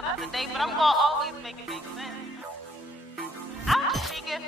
but I'm gonna always make it make sense. I'm just.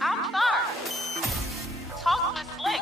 I'm sorry. Talk with slick.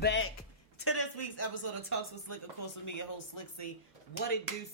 Back to this week's episode of Talks with Slick. Of course, with me, your host Slick C. What it do?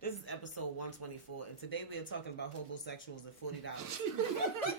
This is episode 124, and today we are talking about homosexuals and forty dollars.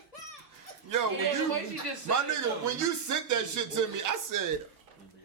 Yo, Yeah, when you, my said nigga, though. when you sent that shit to me, I said,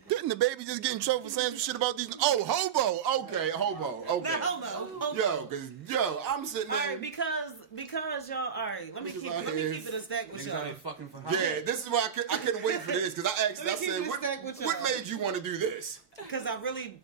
didn't the baby just get in trouble for saying some shit about these? Oh, hobo. Okay, hobo. Okay. Not homo. homo. Yo, cause yo, I'm sitting All there. right, because because y'all. All right, let me keep out let me keep it a stack with y'all. fucking for yeah, this is why I, could, I couldn't wait for this because I asked. I said, what, what made you want to do this? Because I really,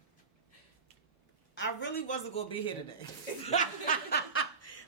I really wasn't gonna be here today.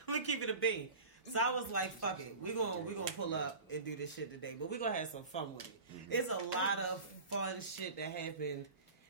Let me keep it a bean. So I was like, "Fuck it, we gonna we gonna pull up and do this shit today." But we gonna have some fun with it. It's a lot of fun shit that happened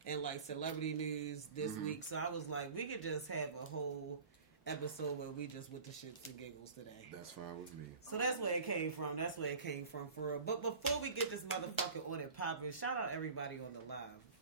in like celebrity news this week. So I was like, we could just have a whole episode where we just with the shits and giggles today. That's fine with me. So that's where it came from. That's where it came from for real. But before we get this motherfucker on it popping, shout out everybody on the live.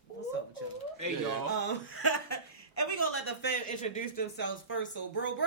What's up with y'all? Hey, y'all. Um, and we gonna let the fam introduce themselves first. So, bro, bro,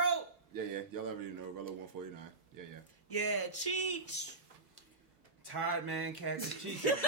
Yeah, yeah. Y'all already know. Rello 149. Yeah, yeah. yeah, Cheech, Tired man, catch chicken.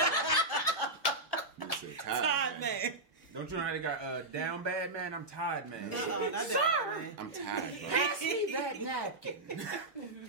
You said tired, Todd, man. Man. Don't you know they got uh, down bad man? I'm tired man. Uh-uh, not that, man. I'm tired, bro. Pass me that napkin.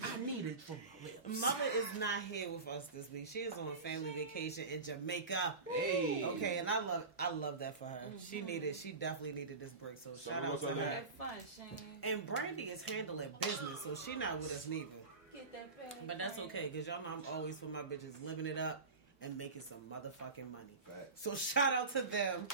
I need it for my lips. Mother is not here with us this week. She is on family vacation in Jamaica. Hey. Okay, and I love I love that for her. She needed she definitely needed this break. So shout out to her. man? Fun, Shane. And Brandy is handling business, so she not with us neither. Get that bag. But that's okay, because y'all know I'm always for my bitches living it up and making some motherfucking money. Facts. So shout out to them.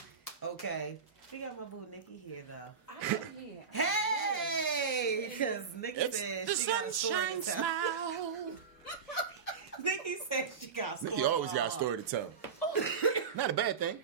Okay. We got my boo Nikki here though. I'm here. Hey! Because Nikki It's said the she got a story sunshine to tell. smile. Nikki said she got a Nikki always got a story to tell. Not a bad thing.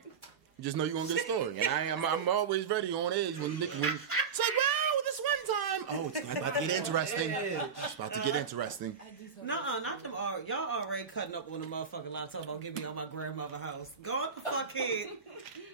You just know you're gonna get a story, and I am. I'm always ready on edge when Nikki when it's like, wow, this one time. Oh, it's about to get interesting. It's about to get uh-huh. interesting. I do not them all. Y'all already cutting up on the motherfucking line talking about getting me on my grandmother house. Go on the fuck in.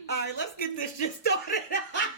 All right, let's get this shit started.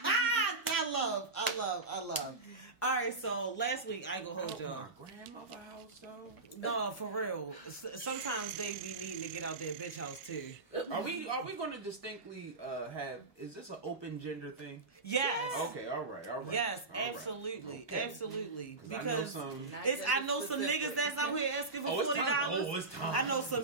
I love, I love, I love. All right, so last week I gonna hold y'all. My grandmother house though. No, for real. S- Sometimes they be needing to get out their bitch house too. Are we are we going to distinctly uh, have? Is this an open gender thing? Yes. Okay, all right, all right. Yes, all right. absolutely, Okay. absolutely. 'Cause I know Because some. it's, I know some niggas that's out here asking for Oh, forty dollars. Oh, it's time. I know some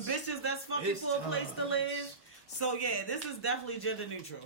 bitches that's fucking It's for a place to live. So yeah, this is definitely gender neutral.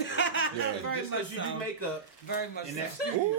Mm-hmm. Yeah. Very Just much because you so. do makeup Very much in so. Ooh,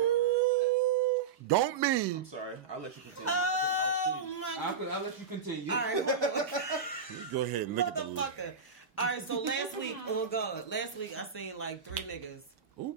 don't mean. I'm sorry. I'll let you continue. Oh my I'll, I'll, I'll let you continue. All right, Go ahead and look at the. motherfucker. All right, so last week, oh god, last week I seen like three niggas Ooh,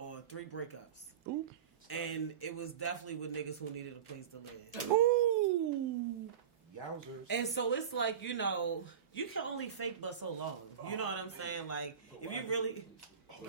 or three breakups, ooh, and it was definitely with niggas who needed a place to live. ooh. Yowzers. And so it's like, you know, you can only fake but so long. You know what I'm saying? Like, if you really. Oh,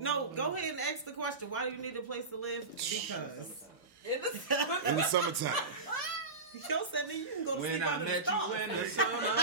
no, go ahead and ask the question. Why do you need a place to live? Because. In the summertime. Yo said that you can go to when sleep I under met stars. you in the summer.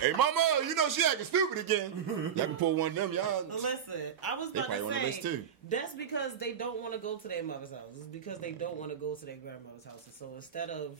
Hey, mama, you know she acting stupid again. Y'all can pull one of them, y'all. Listen, I was They about probably to on the list say too. that's because they don't want to go to their mother's house. It's because they don't want to go to their grandmother's house. And so instead of,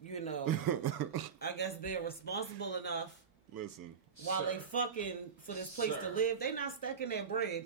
you know, I guess being responsible enough Listen. while Sir. they fucking for this place to live, they not stacking their bread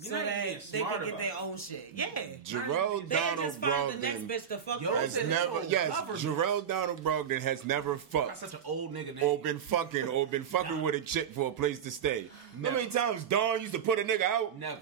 You're so not that they smart can get their own shit. Yeah, Jerome they Donald just find the next Brogdon bitch to fuck with. has never, yes, government. Jerome Donald Brogdon has never That's fucked such an old nigga name. or been fucking or been fucking with a chick for a place to stay. How many times Dawn used to put a nigga out? Never.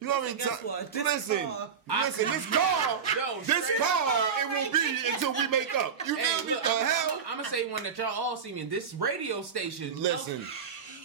You know how many Guess what? This Listen, car- listen, this car, Yo, this straight car, it will be until we make up. You feel me? look, the I'm, hell? I'm gonna say one that y'all all see me in this radio station. Listen,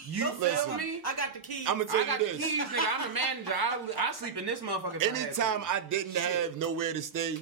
you Don't listen. tell me? I got the keys. I'm gonna I tell got you the this. keys, nigga. I'm a manager. I, I sleep in this motherfucker. if I. Anytime I didn't have nowhere to stay,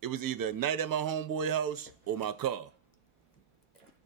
it was either a night at my homeboy house or my car.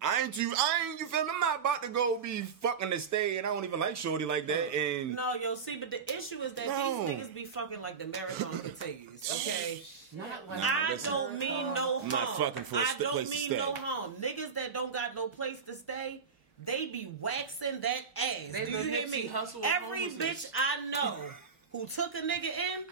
I ain't you. I ain't you feel me? I'm not about to go be fucking to stay, and I don't even like shorty like that. And No, yo, see, but the issue is that No. these niggas be fucking like the marathon continues. Okay, Not like I don't mean no harm. I'm not fucking for a I st- don't place to mean stay. no harm. Niggas that don't got no place to stay, they be waxing that ass. They Do you hear me? Hussle of Every homelessness. bitch I know who took a nigga in,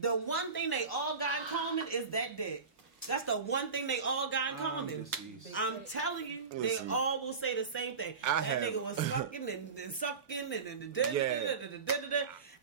the one thing they all got in common is that dick. That's the one thing they all got in common. deceased. I'm telling you, Listen. they all will say the same thing. I that have- nigga was sucking and, and sucking and, and, and, Yeah.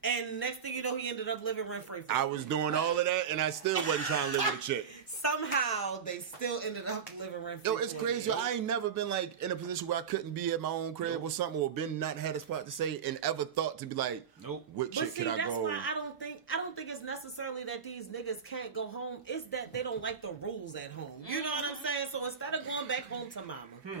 And next thing you know, he ended up living rent free. I was doing all of that, and I still wasn't trying to live with a chick. Somehow they still ended up living rent free. Yo, it's crazy. I ain't never been like in a position where I couldn't be at my own crib or something, or been not had a spot to stay, and ever thought to be like, Nope. what But chick see, could I that's go? why I don't think I don't think it's necessarily that these niggas can't go home. It's that they don't like the rules at home. You mm-hmm. know what I'm saying? So instead of going back home to mama, hmm.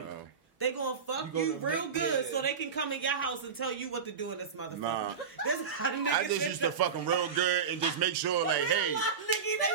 Oh. They gonna fuck You you, gonna real make- good so they can come in your house and tell you what to do in this motherfucker. Nah. This I just used to fuck them real good and just make sure, like, hey,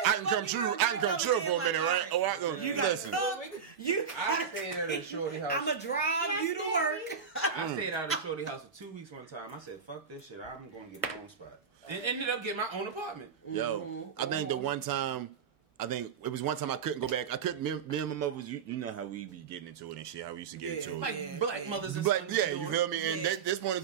I can come true. I can come true for a minute, right? Oh, I can You gotta listen. cook. You I stayed at a shorty house. I'ma drive you to work. I mm. stayed out of Shorty house for two weeks one time. I said, "Fuck this shit. I'm going to get my own spot." And ended up getting my own apartment. Yo, I think the one time, I think it was one time I couldn't go back. I couldn't. Me, me and my mother was. You, you know how we be getting into it and shit. How we used to get Yeah. into it. Like Yeah. black mothers and Like, yeah, you feel me? And Yeah. that, this point in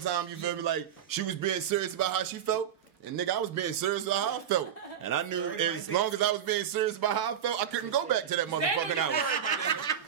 time, you feel me? Like, she was being serious about how she felt. And nigga, I was being serious about how I felt. And I knew as long as I was being serious about how I felt, I couldn't go back to that motherfucking house.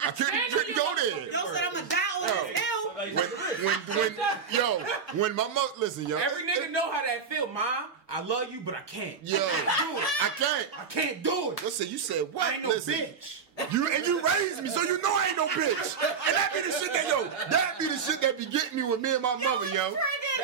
I couldn't, couldn't go there. Yo said I'ma die Yo. this. When, when, when, yo, when my mother, listen, yo. Every nigga know how that feel, mom. I love you, but I can't. Yo, I can't. I can't do it. Listen, you said what? I ain't no Listen, bitch. You and you raised me, so you know I ain't no bitch. And that be the shit that yo, that be the shit that be getting me with me and my mother, yo.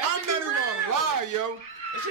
I'm not even gonna lie, yo.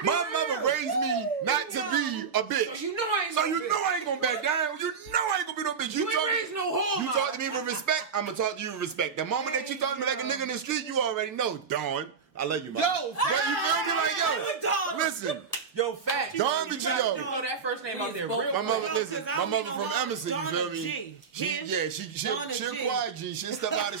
My real. mother raised me not to be a bitch. So you know I ain't So you bitch. know I ain't gonna back down. You know I ain't gonna be no bitch. You ain't talk, raised no whore, You talk to me with respect, I'm gonna talk to you with respect. The moment that you talk to me like a nigga in the street, you already know, Dawn. I love you, man. Yo, but you feel me like yo? Listen, Yo, fact. Dawn be you yo. know that first name out there. Please, Real My mother, No, listen, 'cause I my mother from Emerson, you Donna feel me? G. She, Yeah. yeah, she, she, Donna she'll quiet G. She'll step out of,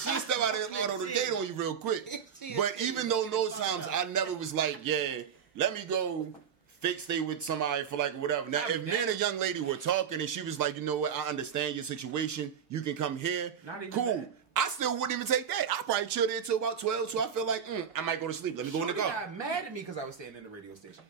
she'll step out of auto the G. gate on you real quick. But even though those times I never was like, yeah, let me go fix stay with somebody for like whatever. Now, if me and a young lady were talking and she was like, you know what, I understand your situation, you can come here, Not even cool. that. I still wouldn't even take that. I probably chill there till about twelve, so I feel like mm, I might go to sleep. Let me go in the car. got mad at me because I was staying in the radio station.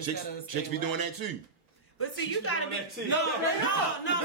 Chicks, chicks be doing that too. But see, you gotta be that too. no, no, no.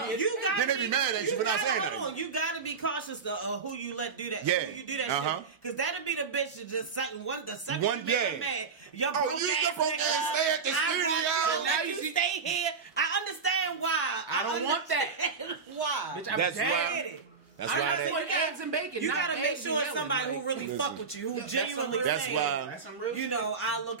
You gotta Then they be mad at you for not saying hold nothing. You gotta be cautious of uh, who you let do that. Yeah. who you do that Uh-huh. Because that'll be the bitch that just second one, the second One- you make her yeah. mad. Your Oh, you ass the broke ass stay at the studio. Now you you stay here. I understand why. I don't want that. Why? Bitch, I'm That's why- it. That's I why gotta that. see Put eggs and bacon. You gotta make sure and it's yelling, somebody who really Listen. fuck with you, who That's genuinely real That's saying, why- That's some real you know, I look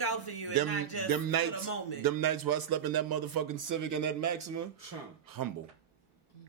out for you and them not just them for nights the moment. them nights where I slept in that motherfucking Civic and that Maxima, Huh. humble.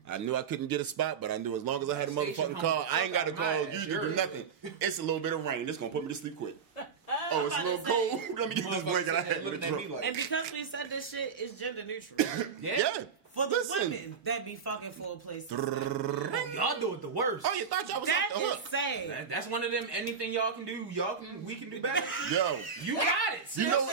I knew I couldn't get a spot, but I knew as long as I had a motherfucking car, I ain't got to call you ass, to do nothing. It's a little bit of rain. It's gonna put me to sleep quick. Oh, it's a little cold. Let me get this Motherfucker blanket I sitting there had in the looking at me truck. like, And because we said this shit is gender neutral. yeah. Yeah. For the Listen. women that be fucking for a place. to Oh, y'all do it the worst. Oh, you thought y'all was That off the is hook? sad. That- that's one of them. Anything y'all can do, y'all can. We can do better. Yo. You got it. You know, so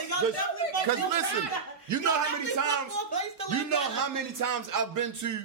y'all because definitely fuck listen, you know how many definitely fuck times, for a place to you live know at. how many times I've been to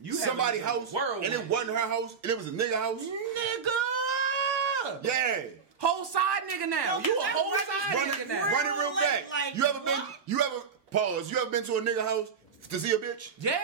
You somebody's house whirlwind. and it wasn't her house and it was a nigga house. nigga. Yeah. Whole side nigga now. Yo, you a that whole right side Run nigga now. run it real Like- back. like you ever been? what? You ever pause? You ever been to a nigga house to see a bitch? Yeah.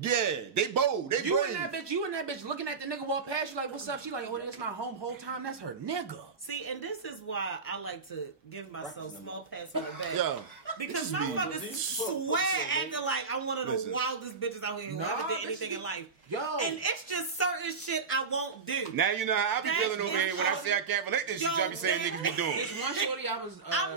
Yeah, they bold. They You brave. and that bitch, you and that bitch looking at the nigga walk past you like, what's up? She like, oh, that's my home whole time. That's her nigga. See, and this is why I like to give myself small pats on the back. Yo, Because this is me. motherfuckers swear acting like I'm one of the Listen. wildest bitches out here who Nah, ever did this anything is- in life. Yo. And it's just certain shit I won't do. Now you know how I be That's feeling over here when I say I can't relate this shit. Yo, Y'all be saying niggas be doing. This one shorty, I was. Uh, I'm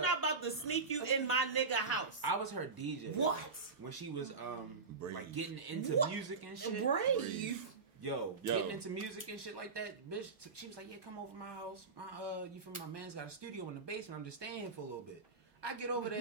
not about to sneak you in my nigga house. I was her DJ. What? When she was um Brave. like getting into What? music and shit. Brave. Yo, Yo. getting into music and shit like that, bitch. She was like, "Yeah, come over my house. My uh, you from my man's got a studio in the basement. I'm just staying here for a little bit." I get over there.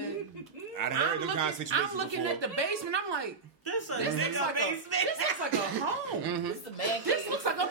I done I'm heard them looking, kind of situations I'm looking before. at the basement. I'm like, This a this looks nigga like a, basement. this looks like a home. Mm-hmm. This the man This looks like a man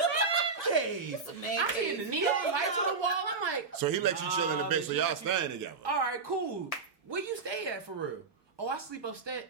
cave. This a man I see cave. the neon lights on the wall. I'm like, So he let you chill in the Nah, bed, so y'all staying together. all right, cool. Where you stay at for real? Oh, I sleep upstairs.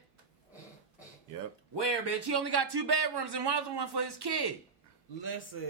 Yep. Where, bitch? He only got two bedrooms and one other one for his kid. Listen,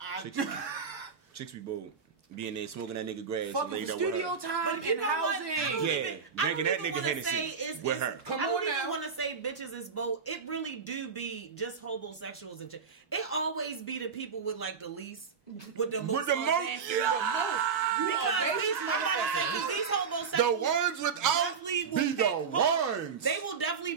I, Chicks, chicks be bold. Being there smoking that nigga grass and Fucking laid up with studio her. time But you and know what? I housing. don't Yeah, even- I drinking don't that even nigga wanna Hennessy say it's- with it's- her. Come I don't on even want to say bitches is both. It really do be just homosexuals and shit. It always be the people with like the least, with the most. With the most, audacity. yeah. Because a these, basic I gotta say, 'cause these homosexuals. The ones without definitely will be the pick- ones. They will definitely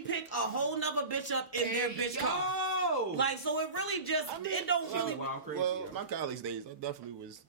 pick a whole nother bitch up in their bitch Yo. car. Like so, it really just it don't really. Wow, crazy. Well, my college days, I definitely was.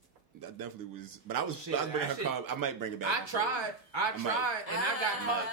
I definitely was, but I was. Shit, I bring I her should- car. I might bring it back. I tried. I I might. tried, and I got caught.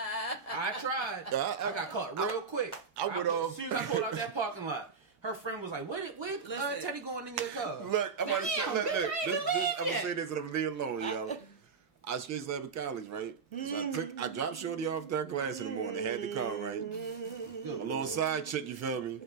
I tried. I- I got caught real quick. I would, As uh, soon as I pulled out that parking lot, her friend was like, "Where, where uh, Listen. Teddy going in your car?" Look, I'm about to say, Damn, look, look. This, this, I'm gonna say this and I'm leave alone, yo. I straight slab in college, right? So I took, I dropped Shorty off third class in the morning. Had the car, right? A little side chick, you feel me?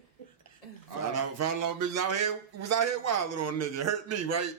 Found out, found out, bitch out here was out here wilding on nigga. Hurt me, right?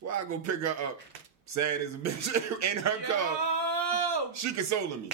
Why I go pick her up? Sad as a bitch in her car. She consoling me,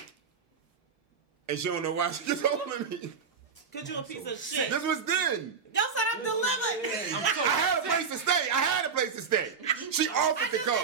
and she don't know why she consoling me. Cause you a piece of shit. This was then. Y'all said I'm delivered. I had a place to stay. I had a place to stay. She offered the car.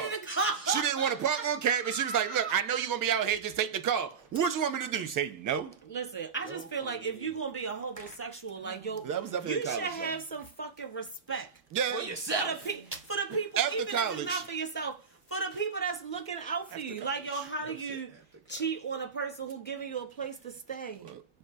She didn't want to park on campus. She was like, "Look, I know you're gonna be out here. Just take the car. What you want me to do? Say no." Listen, I just feel like if you're gonna be a homosexual, like yo, That was definitely you college, should though. have some fucking respect Yeah. For for yourself. the, pe- for the people After even if it's not for yourself, for the people that's looking out for you. Like yo, how do you cheat on a person who giving you a place to stay?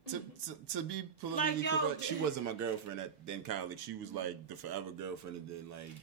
To, to, to be politically Like, correct, she wasn't my girlfriend at in college. She was like the forever girlfriend, and then like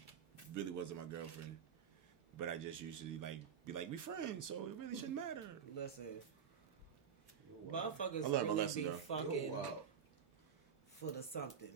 really wasn't my girlfriend. But I just usually like be like we friends, so it really shouldn't matter. Listen, motherfuckers I learned my lesson, be though. fucking Oh, wow. for the something.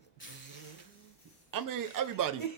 I mean, everybody,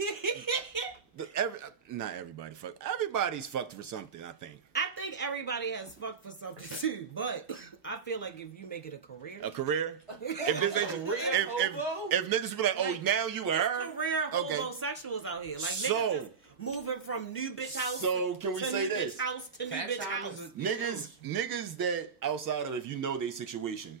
the, every, not everybody fuck. Everybody's fucked for something. I think I think everybody has fucked for something too, but I feel like if you make it a career, a career. If this ain't Career if, hobo? if, if niggas be like, oh, now you were her. career Okay. homosexuals out here, like So- niggas moving from new bitch house. So, can we to say new this? Bitch house to new bitch time house. Niggas, niggas that outside of if you know their situation,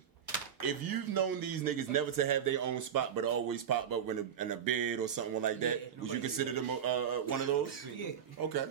if you've known these niggas never to have their own spot but always pop up in a, in a bed or something like that, Yeah. would you consider them uh, uh, one of those? Yeah. Okay.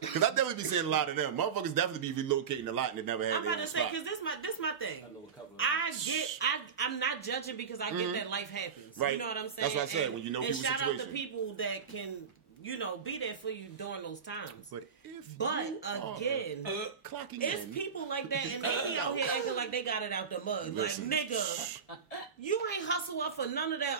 Because I definitely be seeing a lot of them. Motherfuckers definitely be relocating a lot and they never had I'm about to say because this my this my thing. I know a couple of I get I I'm not judging because I get that life happens. Mm-hmm. Right. You know what I'm saying? That's what I said, And- when you know and people's shout out situation. to people that can you know be there for you during those times. But if But you are again, uh, clocking It's in, people like that, and they be out here acting like they got it out the mud. Listen. Like, nigga, you ain't hustle up for none of that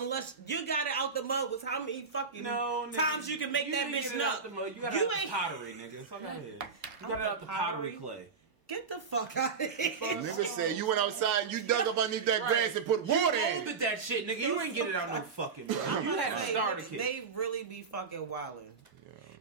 unless you got it out the mud with how many fucking No, nigga. times you can make that bitch get it nut. the mud. You got You it out the ain't- pottery, nigga. Fuck out here. You got it the out the pottery pottery? clay. Get the fuck out of here. nigga said you went outside and you dug up underneath that Right. grass and put water in. Molded that shit, nigga. You ain't get it out no fucking bro. You about had to a say, starter niggas. They really be fucking wilding.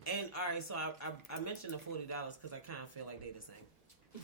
And all right, so I, I, I mentioned the forty dollars because I kind of feel like they the same.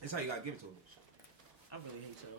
That's how you gotta give it to him. I really hate y'all.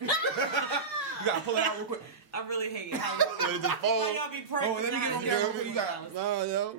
You gotta pull it out real quick. I really hate how, Let it just how fall. y'all be praying. Oh, let me get on You camera. feel? You got- Nah, yo.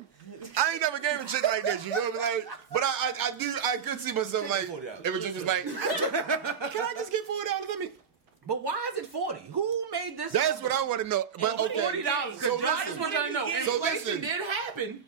I ain't never gave a chick like this, you feel me? Like, but I, I, I do, I could see myself like, $40. if it just was like, can I just get forty dollars? Let me. But why is it forty? Who made this? That's what I want to know. But okay, Forty dollars. So I just listen, want y'all to know. So Inflation listen. did happen.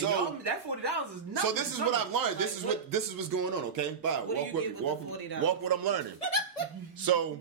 So- So that forty dollars is nothing. so this is what I've learned. This is what this is what's going on. Okay, bye. What do Walk you with get me. with Walk, the with- $40? walk what I'm learning. so,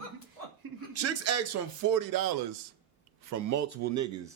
chicks ask from forty dollars from multiple niggas.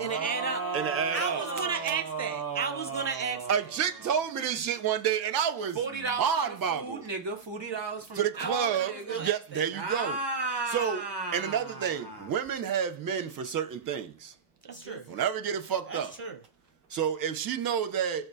And it add up. And it add I was gonna ask that. I was gonna ask. That. A chick told me this shit one day, and I was Forty mind dollars food, nigga. Forty dollars from to the club. nigga. Yep, there you go. Ah. So, and another thing, women have men for certain things. That's true. Don't ever get it fucked That's up. That's true. So if she know that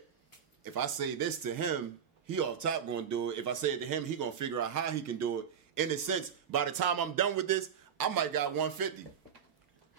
if I say this to him, he off top gonna do it. If I say it to him, he gonna figure out how he can do it. In a sense, by the time I'm done with this, I might got 150.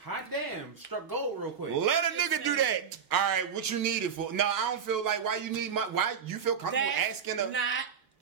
Hot damn, struck gold real quick. Let a nigga do that. All right, what you need it for? No, I don't feel like why you need my why you feel comfortable That's asking a not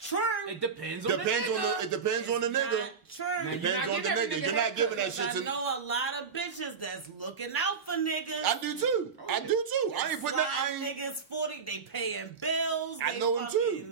True. It depends on the Depends the on the. It depends on the Not nigga. True. Now, Depends on the nigga. nigga You're not giving that cookies. shit I know a lot of bitches that's looking out for niggas. I do too. I do too. I ain't putting that. I Slide ain't. niggas forty. They paying bills. I they know 'em too.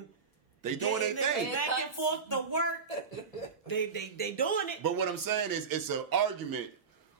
They doing their thing. niggas Back and forth to work. they they they doing it. But what I'm saying is, it's an argument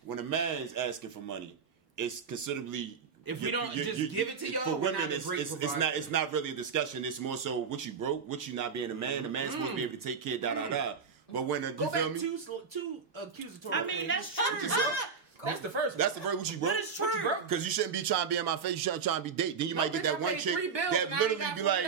when a man's asking for money. It's considerably. If we don't just give it to y'all, for we're women, not it's, it's, it's not. It's not really a discussion. It's more so what you broke, what you not being a man. The man's supposed to be mm. able to take care. Da da da. Mm. But when a, you Go feel back me? two, sl- two accusatory. I mean things. that's true. Ah, that's the first. That's the first. what you broke. But it's true. What you broke? Because you shouldn't be trying to be in my face. You shouldn't try to be date. Then you No, might get that one chick that and I ain't literally be like,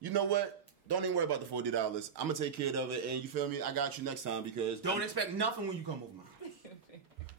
you know what? Don't even worry about the forty dollars. I'm gonna take care of it, and you feel me? I got you next time because Don't I'm- expect nothing when you come over my house.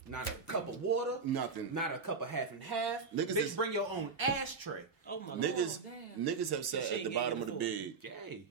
Not a cup of water. nothing. Not a cup of half and half. Niggas Bitch, is- bring your own ashtray. Oh my god. Niggas, damn. niggas have sat She at the getting bottom of the food. bed Yay.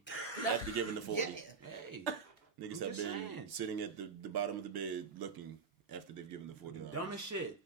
after giving the forty. Hey. Niggas I'm have just been saying. sitting at the, the bottom of the bed looking after they've given the forty dollars. Dumbest shit.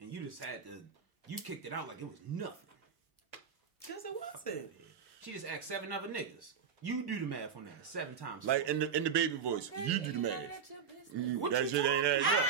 And you just had to. You kicked it out like it was nothing. Cause it wasn't. She just asked seven other niggas. You do the math on that seven times. Like in the in the baby voice, you do the math. That you shit ain't talking adding up.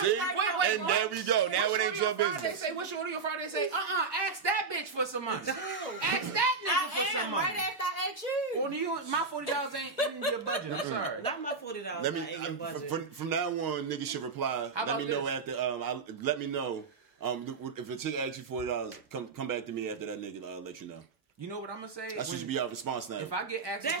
See, Wait, wait, and what? there we go. Now it ain't your Friday business. say, what's your order on Friday say? Uh-uh, ask that bitch for some money. ask that nigga for some am money. right after I ask you. Well, you, my forty dollars ain't in your budget. I'm sorry. Not my forty dollars. Let me not in your I'm- budget. from, from now on, nigga should reply. How Let me about know after. Um, I, let me know. Um, if a chick asks you forty dollars, come come back to me after that nigga. I'll let you know. You know what I'm gonna say? That should be our response now. If I get asked that for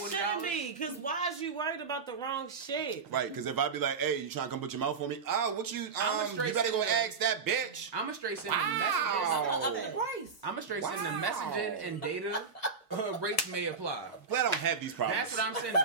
forty shouldn't be. Cause why is you worried about the wrong shit? Right, because if I be like, "Hey, you trying to come put your mouth on me?" Oh, what you? I'ma Um, you better go ask that bitch. I'm gonna straight send the Wow. messages. Price. I'm gonna straight send the Wow. messaging and data uh, rates may apply. Glad I don't have these problems. That's what I'm sending.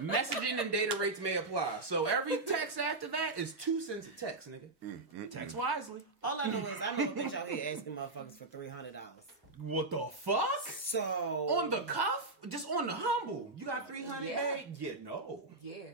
Messaging and data rates may apply. So every text after that is two cents a text, nigga. Mm, Text wisely. All I know is I know a bitch out here asking motherfuckers for three hundred dollars. What the fuck? So On the cuff? Just on the humble. You got 300 Yeah. babe? Yeah, no. Yeah.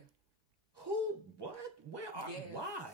Who? What? Where are Yeah. Why?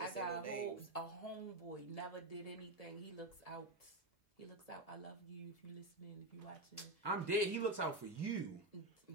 I got a whole a homeboy, never did anything. He looks out. He looks out. I love you if you're listening, if you're watching. I'm dead. He looks out for you.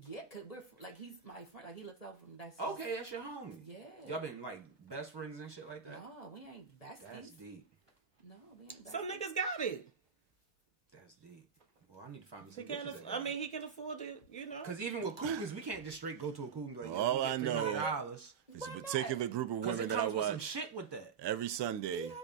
Yeah, cause we're like he's my friend. Like he looks out for me. That's Okay, that's your homie. Yeah. Y'all been like best friends and shit like that? No, we ain't besties. That's deep. No, we ain't besties. some niggas got it. That's deep. Well, I need to find me He some can. bitches that I mean, he can afford it. You know. Because even with cougars, we can't just straight go to a cougar and be like, All I know- $300. It's a particular group of women that I comes with some watch shit with that. every Sunday. Yeah, little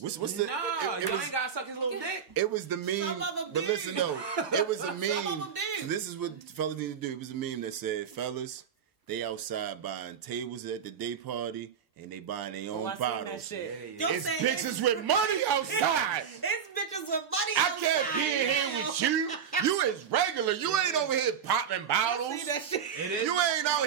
What's what's the? nah, it, it was, ain't gotta suck his little dick. it was the meme. Some of 'em But listen though, it was a Some of meme. 'em did. So this is what fellas need to do. It was a meme that said, "Fellas, they outside buying tables at the day party and they buying their oh, own Oh, I seen that bottles. shit. Yeah, It's saying bitches with money outside. It's bitches with money. I can't be in here with you. You is regular. You ain't over here popping bottles. See that shit? It is. You ain't out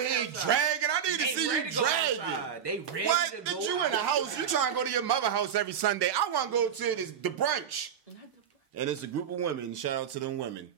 here dragging. I need to see you to dragging. outside. They ready What? to That go you in the house? You trying to go to your mother house every Sunday? I want to go to this, the brunch. And it's a group of women. Shout out to them women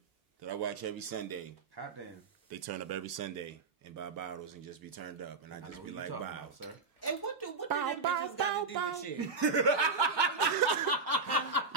that I watch every Sunday. Hot damn. They turn up every Sunday and buy bottles and just be turned up, and I I just what be like, talking wow. about, sir. And what do what do them bitches got to do with you?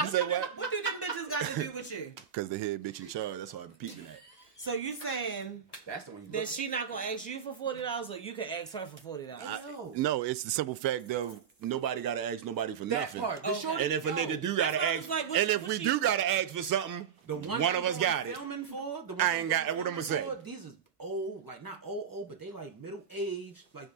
You say what? What do them bitches got to do with you? Because the head bitch in charge. That's why I'm peeping at. So you saying That's the one you that she not gonna ask you for forty dollars, or you can ask her for forty dollars? No. No, it's the simple fact of nobody got to ask nobody for That nothing. part. The Okay. And if a nigga do gotta That's why I was ask, like, what and she- if we she- do gotta ask for something, The one, one of us got it. Filming for the I ain't got- what I'ma say. These is old, like not old, old, but they like middle age, like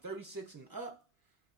thirty six and up.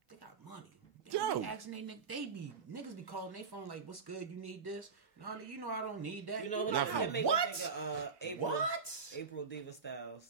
They got money. They Yo. be asking they nigg- they be niggas be calling their phone like, "What's good? You need this?" No, nigga, you know I don't need that. You know, Not that, make what? think of, uh, April, What? April Diva Styles.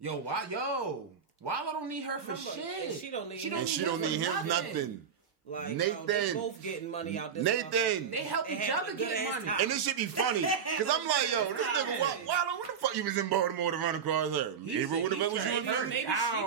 Yo, why? Yo, why I don't need her for Remember, shit? she don't need She him. And she don't need him nothing. Like yo, Nathan. they both getting money out this. Nathan. motherfucker. They help each other get money. time. And this should be funny. Because I'm like, yo, this nigga, Wa- Wallow, what the fuck you was in Baltimore to run across her? He April, what the fuck was you in he there?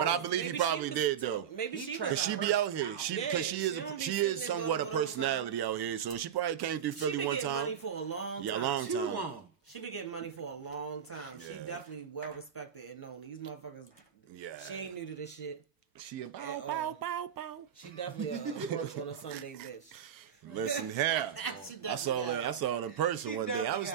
But I believe he probably did, though. Maybe she. Cause she be out here, she cause she is she a, she is somewhat a going all the personality out here, so she probably came through She Philly been one getting time. money for a long Yeah, a long time. She been getting money for a long time. She definitely well respected and known. These motherfuckers. Yeah, She ain't new to this shit. She a And, bow uh, bow bow bow. She definitely a work on a Sunday bitch. Listen here, I saw her. I saw her in person She one day. I was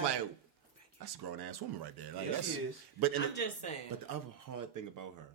like, that's a grown ass woman right there. Like Yeah, that's she is. but in I'm the, just saying. but the other hard thing about her,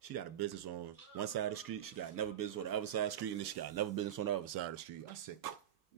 she got a business on one side of the street, she got another business on the other side of the street, and then she got another business on the other side of the street. I said,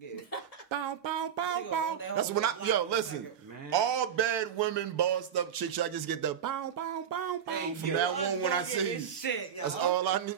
yeah. bow, bow, bow, bow. That's when I yo listen. Man. All bad women, bossed up chicks, I just get the bow, bow, bow, bow. Thank From you. now on, when I see you, shit, that's all I need.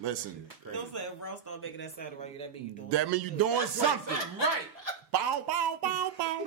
Listen, Don't say if Rose start making that sound around you, that mean you doing that mean you doing something. Right. Bow, bow, bow, bow.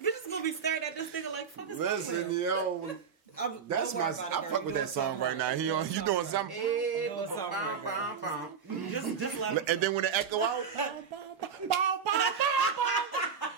You're just gonna be staring at this nigga like fuck Listen, yo, I'm, that's my. worry about it, I girl. fuck You with that song something right now. He on. You doing something? You doing something right, girl. Just, just And then when it echo out, bow, bow, bow, bow, bow, bow.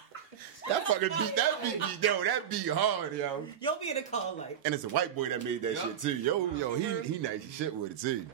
that fucking beat, that beat, beat, yo, that beat hard, yo. You'll be in the car like. And it's a white boy that made that shit too. Yo, yo, he uh-huh. he nice shit with it too.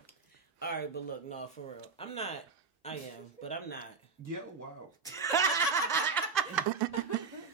All right, but look, no, for real. I'm not. I am, but I'm not. Yeah, wow.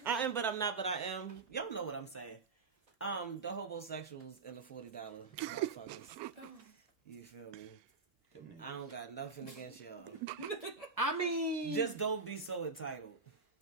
I am, but I'm not. But I am. Y'all know what I'm saying. Um, the homosexuals and the forty dollar motherfuckers. You feel me? I don't got nothing against y'all. I mean, Just don't be so entitled.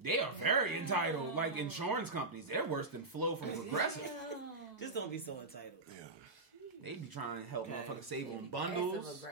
they are very entitled. Like insurance companies, they're worse than Flow from Progressive. Just don't be so entitled. Yeah. They be trying to help Okay. motherfuckers save on Passive bundles.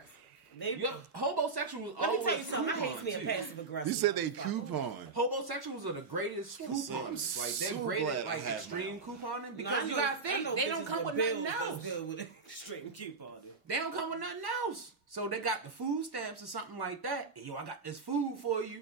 Aggressive. They, Yeah, homosexuals let me tell you always something. I hate coupon, me a too. passive aggressive. You said they coupon. Homosexuals are the greatest I'm coupons. Like they're so great glad at I like have extreme mine. couponing because Nah, you gotta think they don't come with nothing else. Good with extreme couponing. They don't come with nothing else. So they got the food stamps or something like that. Yo, I got this food for you.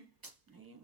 Man,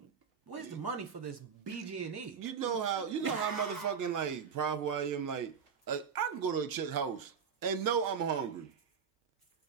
Where's the money for this BG and E? You know how you know how motherfucking like proud I am. Like uh, I can go to a chick house and know I'm hungry.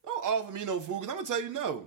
Don't offer me no food because I'm gonna tell you no.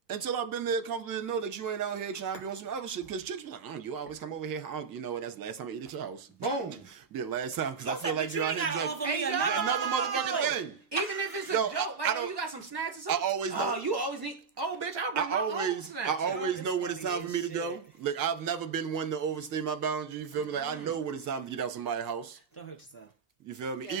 Until I've been there comfortably to know that you ain't out here trying to be on some other shit. Because chicks be like, oh, you always come over here hungry. You know what? That's the last time I eat at your house. Boom. Be the last time because I feel like But you out here gotta drunk. Hey, a yo. nut. Another motherfucking thing. Even if it's a Yo, joke, I like don't- oh, you got some snacks or I something. always oh, know. Oh, you always need. Oh, bitch, I'll bring I my own always, snacks. I always know when it's time for me to go. shit. Like I've never been one to overstay my boundary. You feel me? Like I mm. know when it's time to get out somebody's house. Don't hurt yourself. You feel me? Yes,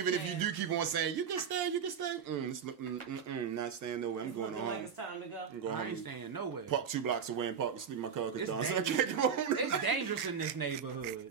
Even if you do keep on saying you can stay, you can stay. Mm, it's, mm, mm, mm, not staying nowhere. I'm going Looking like home. it's time to go. I'm going I ain't home. staying nowhere. Park two blocks away and park and sleep in my car because It's Don said I can't come home. It's dangerous in this neighborhood.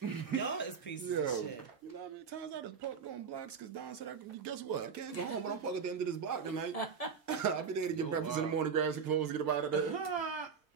Y'all is pieces Yo, of shit. you know how many times I done parked on blocks because Don said I can. Guess what? I can't go home, but I'm parked at the end of this block tonight. I'll be there to get Yo, breakfast in the morning, grab some clothes, get up out of there.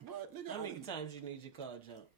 what, nigga? How many don't- times you need your car jumped?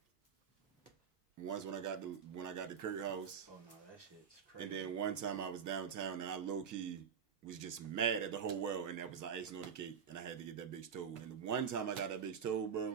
Once when I got the when I got the Kirk house. Oh no, that shit's And then one time I was downtown and I low key was just mad at the whole world, and that was the icing on the cake, and I had to get that bitch towed. And the one time I got that bitch towed, bro,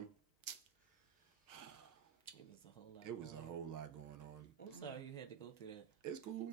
It was a whole lot. it was a going on. whole lot going on. I'm sorry you had to go through that. It's cool,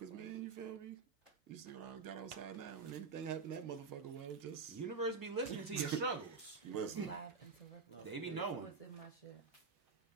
cause man, you feel me? You see what I got outside now, and anything happen that motherfucker, well, just Universe be listening to your struggles. listen. Live interrupted. They be knowing. What's in my shit?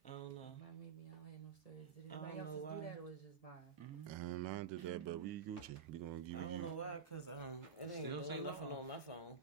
I don't know. My maybe I don't have no stories. Did I anybody don't else know do why. that or was it just mine? Um, I did that, but we Gucci. We gonna give you. I don't you. know why, cause um, it ain't, Still it ain't nothing on my phone.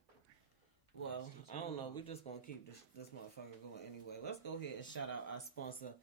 Well, I don't know. We're just gonna keep this this motherfucker going anyway. Let's go ahead and shout out our sponsor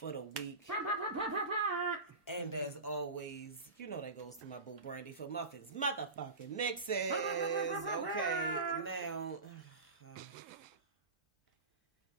for the week. And as always, you know that goes to my boo Brandy for muffins, motherfucking mixes. Okay, now.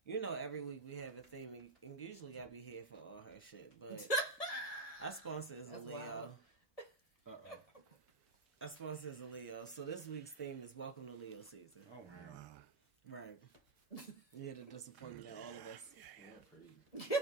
You know, every week we have a theme, and- and usually I be here for all her shit, but our sponsor is a Leo. Uh-oh. Our sponsor is a Leo. So this week's theme is Welcome to Leo season. Oh, wow. Right. You're the disappointment of all of us. Yeah pretty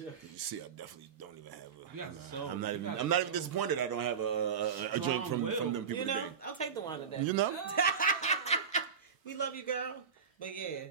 you see, I definitely don't even have a. You got nah, so- I'm not even. I'm not even disappointed. I don't have a, a, a drink from Strong from them people You know, today. I'll take the wine today. You know. we love you, girl. But yeah,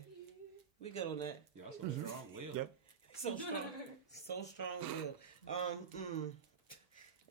we good on that. Y'all so strong will. Yep. So strong, so strong will. Um, mm.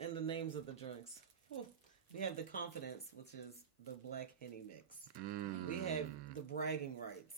and the names of the drinks. Whew. We have the confidence, which is the black henny mix. Mm. We have the bragging rights,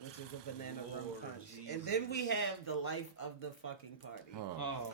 which is a banana rum punch, Jesus. and then we have the life of the fucking party. Oh.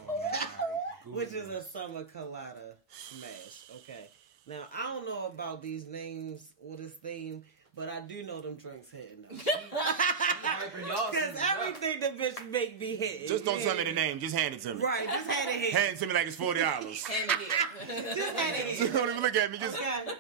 Oh, which is a summer colada smash. Okay. Now I don't know about these names or this theme, but I do know them drinks hitting them. Hyping y'all Because season up. everything the bitch make me hit. Just don't tell me the name. Just hand it to me. Right, just had it hit. Hand it to me like it's forty dollars. And yeah. Just had it hit. don't even look at me. Just Okay.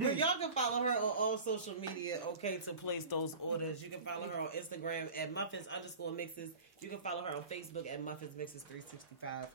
But y'all can follow her on all social media, okay, to place those orders. You can follow her on Instagram at Muffins underscore mixes. You can follow her on Facebook at Muffins Mixes 365.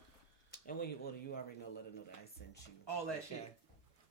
And when you order, you already know, let her know that I sent you. All that Okay? shit.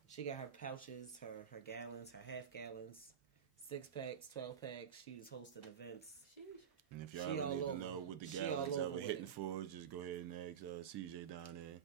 She got her pouches, her, her gallons, her half gallons, six packs, 12 packs. She's hosting events. And if y'all She ever all need to know what the She gallons all ever hitting it. for, just go ahead and ask uh, CJ down there.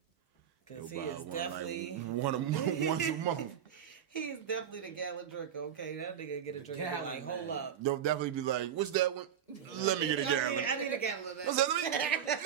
Because He'll he buy is one definitely. like one a month, once a month. He is definitely the gallon drinker, okay? That nigga get a drink and be gallon like, hold man. up. They'll definitely be like, "What's that one? Let me get a I gallon." need, I need a gallon of that. What's that? Let me,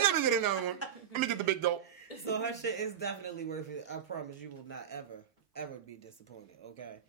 let me get another one. Let me get the big gulp. So her shit is definitely worth it. I promise you will not ever, ever be disappointed. Okay,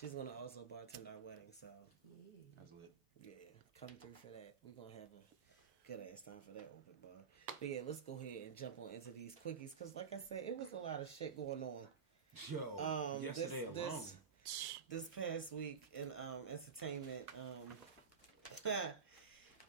she's gonna also bartend our wedding, so That's lit. yeah, come through for that. We're gonna have a good ass time for that open bar. But yeah, let's go ahead and jump on into these quickies because, like I said, it was a lot of shit going on Yo, Um, yesterday this- alone. this past week in um entertainment. Um,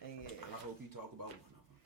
and yeah, I hope you talk about one of them.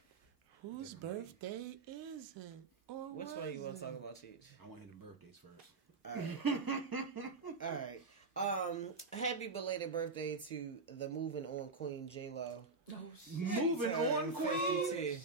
Whose birthday is it? Or which one you want to talk about, Cheech? I want to hit the birthdays first. All right. All right. Um, happy belated birthday to the moving on Queen J Lo. Oh, Moving on, Queen.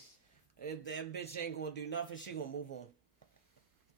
If that bitch ain't gonna do nothing, she gonna move on.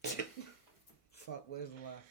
Fuck, where's the lie?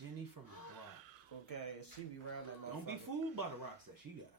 Jenny from the block. Okay, she be around that motherfucker. Don't be fooled by the rocks that she got.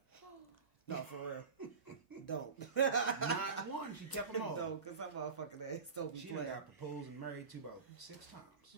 No, for real. Don't. Not one. She kept them all. Don't, cause that motherfucking ass don't be She done playing. got proposed and married to about six times.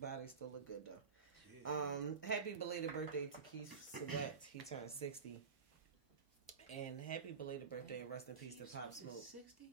Body still look good though. Um, happy belated birthday to Keith Sweat. He turned sixty. And happy belated birthday, rest in peace to Pop Smoke. 60?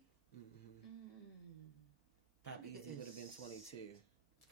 Pop Easy would have been twenty two.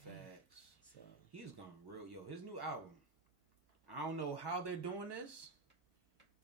Facts. So He's gone real. Yo, his new album. I don't know how they're doing this,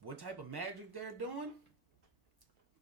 what type of magic they're doing,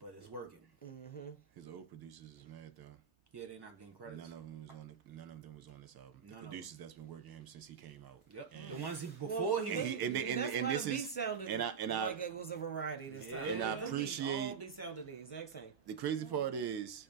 but it's working. mm-hmm. His old producers is mad though. Yeah, they're not getting credits. None of them was on the, none of them was on this album. The None of producers that's been working him since he came out. Yep. And, The ones he, before and he, he and, and, and this is and I and I like it was a variety this Yeah. time. And I appreciate- all be sounded the exact same. the crazy part is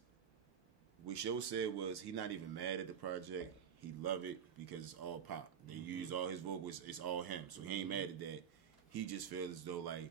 what Show said was he not even mad at the project. He love it because it's all pop. They mm-hmm. use all his vocals. It's all him. So he ain't mad at that. He just feels as though like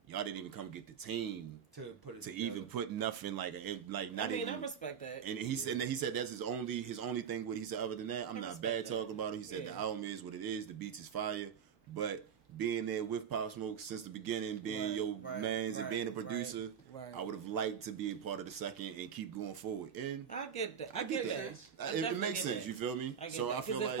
y'all didn't even come get the team to put it to together. even put nothing like it- like not I mean, even. I respect that. and he said he said that's his only his only thing. What he said other than that, I'm I not bad that. talking about it. He said Yeah. the album is what it is. The beats is fire, but being there with Pop Smoke since the beginning, being Right, your right, man's and being a producer, right. I would have liked to be a part of the second and keep going forward. And I get that. I get that. I It, it makes sense. that. You feel me? I get so that. I feel 'Cause like if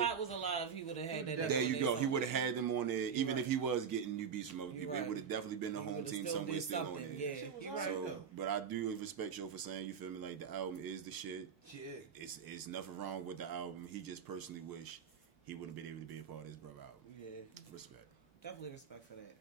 Pop was alive, he would have had that. there you go. He would have had them on there, even Right. if he was getting new beats from other people. Right. It would have definitely been the He home team still somewhere still on something, there. Yeah, right, right. So, but I do respect you for saying you feel me like the album is the shit. Yeah. It's it's nothing wrong with the album. He just personally wish he would have been able to be a part of his brother album. Yeah, Respect. Definitely respect for that.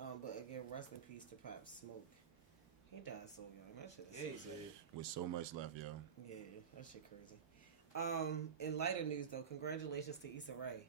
Um, but again, rest in peace to Pop Smoke. He died so young. That shit Yeah, is so he sad. did. With so much left, yo. Yeah, that shit crazy. Um, in lighter news though, congratulations to Issa Rae.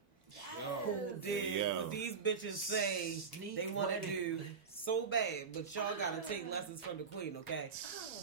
Who did Yo. what these bitches say Sneak they want to do so bad, but y'all gotta take lessons from the queen, okay?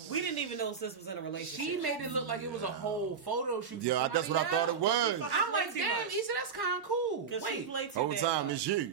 We didn't even know sis was in a relationship. She made it look like it was a whole photo shoot. Yeah, that's what I thought it was. I'm like, damn, much. Issa, that's kind of cool. Cause Wait, played Whole time much. it's you.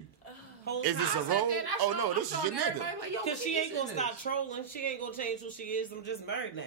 Whole Is this time. a I said role? Oh, showed- no, I'm this is your nigga. everybody, Like, yo, Cause she ain't gonna this. stop trolling. She ain't gonna change who she is. I'm just married now.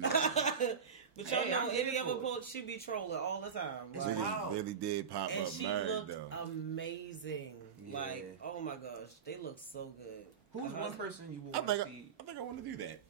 but y'all Hey, know I'm any other for post she be trolling all the time. It's Like, Niggas Wow. really did pop and up she married looked though. amazing. Yeah. Like, oh my gosh, they look so good. Who's Uh-huh. one person you would I want to think I, see? I think I want to do that.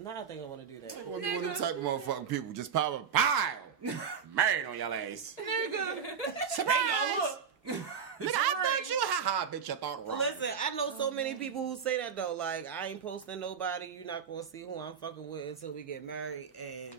Now I think I want to do that. I want to be one of them type of motherfucking people. Just pop up, pile, married on y'all ass. Nigga. Surprise! Hey. Nigga, I thought you ha ha, bitch. I thought wrong. Listen, I know so many people who say that though. Like, I ain't posting nobody. You're not gonna see who I'm fucking with until we get married. And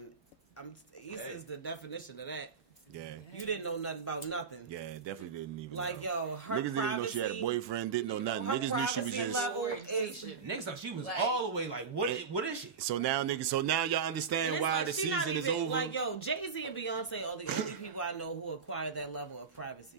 I'm Issa is the definition of that. Yeah, You didn't know nothing about nothing. yeah, definitely didn't even. Like, know. yo, her niggas didn't know she had a boyfriend. Didn't know nothing. Niggas knew she was just. level is Niggas thought she was Like- all the way like, what? Is, what is she? So now, niggas. So now y'all understand why like the she not season is even- over. Like, yo, Jay Z and Beyonce are the only people I know who acquire that level of privacy.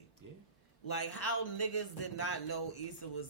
Yeah. Like, how niggas did not know Issa was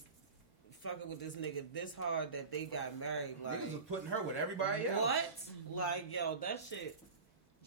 fucking with this nigga this hard that they got married. Like, Niggas was putting her with everybody else. what? Like, yo, that shit.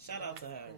Shout out to her.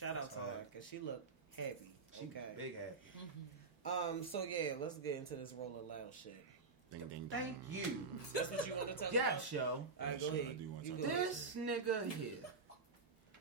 Shout out to her because she looked happy. She Okay. big happy. Um. So yeah, let's get into this rolling loud shit. Ding, ding, ding. Thank you. That's what you want to talk Yes, yo. about. All right, Yeah, go I ahead. do You go talk ahead. This nigga here.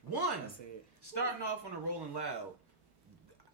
One, That's it. starting off on a rolling loud.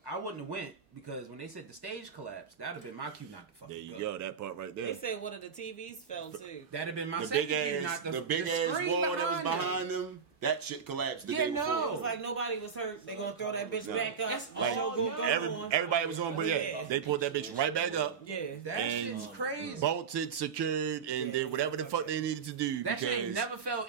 I wouldn't have went because when they said the stage collapsed, that'd have been my cue not to fucking There you go. go. That part right there. They said one of the TVs fell too. That'd have been my the second big cue, ass, not the, the big the ass screen wall that was behind them. That shit collapsed the Yeah, day no. It was like nobody was hurt. They gonna throw that bitch No. back up. That's The Like show gonna every, everybody was on, but yeah, Yeah. they pulled that bitch right back up, yeah. That And- shit's crazy. bolted, secured, and did whatever the fuck they needed to do that shit ain't never felt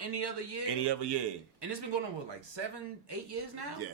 any other year. any other year, and it's been going on for like seven, eight years now. yeah.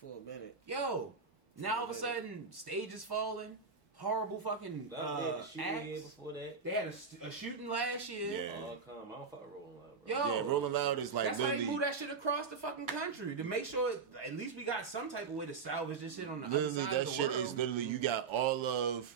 For a minute. Yo, now all of a sudden, stage is falling. Horrible fucking uh, was the shooting year acts. before that. They had a, st- a shooting last year. Yeah. Oh, come. I don't fuck rolling loud, bro. Yo, Yeah, Rolling Loud is like that's how they literally, move that shit across the fucking country to make sure at least we got some type of way to salvage this shit on the other literally side that of the shit world. is literally you got all of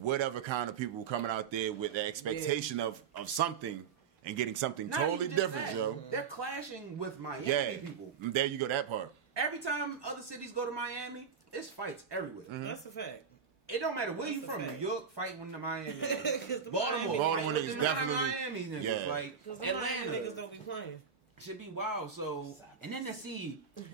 whatever kind of people coming out there with the expectation of of something and getting something Not totally different, that. yo. They're clashing with Miami Yeah, people. there you go. That part. Every time other cities go to Miami, it's fights everywhere. Mm-hmm. That's a fact. It don't matter where you That's a from. fact. New York fighting with the Miami. 'Cause the Baltimore, Miami- Baltimore fighting niggas definitely- Miami niggas. yeah. Like Cause the Miami Atlanta niggas don't be playing. should be wild. So and then to see,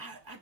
I, I,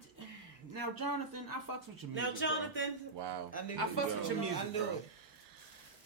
now Jonathan, I fucks with your music. Now, bro. Jonathan, Wow. I knew I fucks was with your music, I knew bro. it.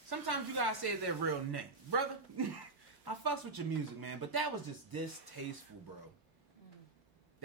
Sometimes you gotta say their real name, brother. I fucks with your music, man, but that was just distasteful, bro.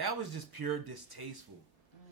That was just pure distasteful.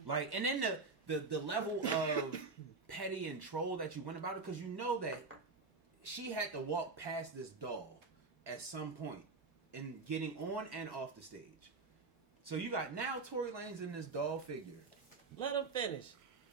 Like, and then the the the level of petty and troll that you went about it, because you know that she had to walk past this doll at some point in getting on and off the stage. So you got now Tory Lanez in this doll figure. Let him finish.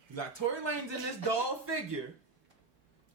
You got Tory Lanez in this doll figure.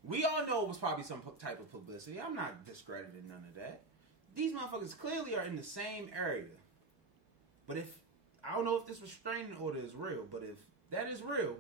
We all know it was probably some type of publicity. I'm not discrediting none of that. These motherfuckers clearly are in the same area. But if I don't know if this restraining order is real, but if that is real,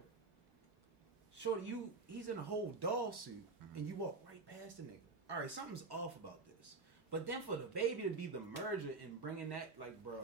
shorty, you he's in a whole doll suit mm-hmm. and you walk right past the nigga. All right, something's off about this. But then for the baby to be the merger and bringing that, like, bro,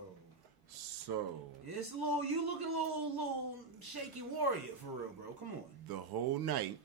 So it's a little. You looking a little, little shaky warrior for real, bro. Come on. the whole night,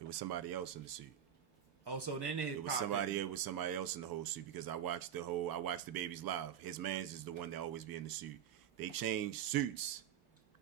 it was somebody else in the suit. Oh, so then it, It was somebody. in. It was somebody else in the whole suit because I watched the whole. I watched the babies live. His man's is the one that always be in the suit. They changed suits,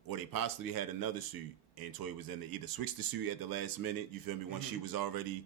or they possibly had another suit, and Toy was in the either switched the suit at the last minute. You feel me? Once she was already,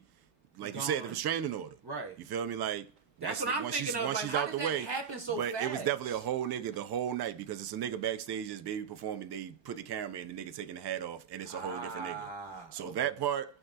like you said, the Mm-hmm. Restraining order. Right. You feel me? Like. That's once, what I'm once thinking she's, of, Once like, she's out the way, so but it was definitely a whole nigga the whole night because it's a nigga backstage, this baby performing. They put the camera in, the nigga taking the hat off, and it's a whole different nigga. Ah, So that part,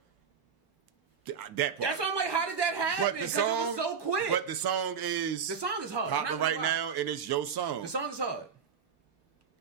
th- that part. That's why I'm like, how did that happen? But the song, it was so quick. But the song is the song is hard. popping right now, and it's your song. The song is hard.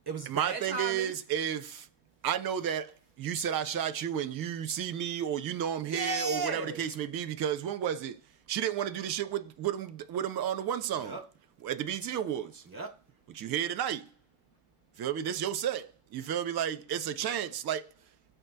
It was My bad thing timing. is, if I know that you said I shot you, and you see me, or you know I'm here, or whatever the case may be, because when was it? She didn't want to do the shit with with him with him on the one song at the BT Awards. Yep. What you hear tonight? Feel me? This your set. You feel me? Like it's a chance. Like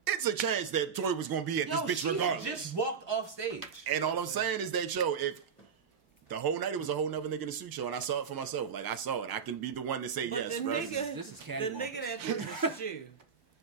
it's a chance that Tory was gonna be at Yo, this bitch she regardless. just walked off stage. And all I'm saying is that yo, if the whole night it was a whole nother nigga in the suit show, and I saw it for myself. Like I saw it. I can be the one to say But yes, the bro. nigga, this is the Cannibal. nigga that took the shoe.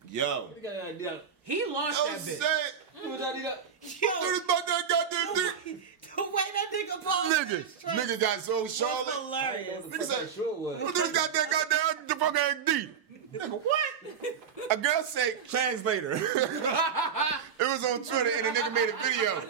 Yo. You got an idea. He launched that say, bitch. You was out here. Yo, what about that goddamn the dick? way, the way that nigga balled Nigga, nigga got so Charlotte. I ain't know hilarious. Nigga said- that short was. What this goddamn goddamn the fuck ass D? Nigga, what? A girl said translator. it was on Twitter and the nigga made a video.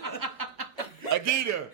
Adida.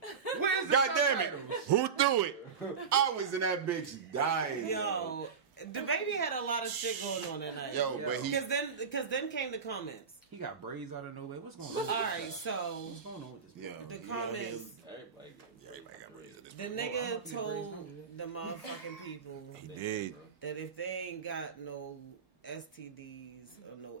Where's the God damn it. Who threw it? I was in that bitch dying. Yo, the baby had a lot of shit going on that night. Yo, but he Because then, because then came the comments. He got braids out of nowhere. What's going on? All right, so What's going on with this? Yo, the you comments. Everybody. Yeah, everybody got braids at this The point. nigga told the motherfucking people He did. that if they ain't got no STDs or no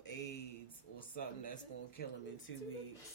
AIDS or something that's gonna kill them in two weeks,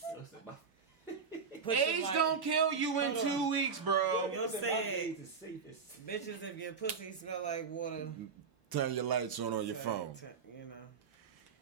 put your AIDS don't kill you in Hold two on. weeks, bro. You're saying, the safest. bitches, if your pussy smell like water, mm-hmm. Turn your lights on on your phone. you know.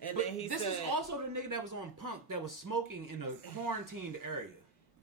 And But then he this said, is also the nigga that was on Punk that was smoking in a quarantined area.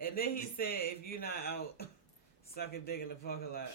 and then he said, if you're not out sucking dick in the parking lot,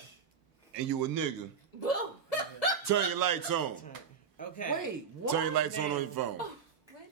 And you a nigga. Boo. Turn your lights on. Okay. Wait, what? Turn your lights on on your phone.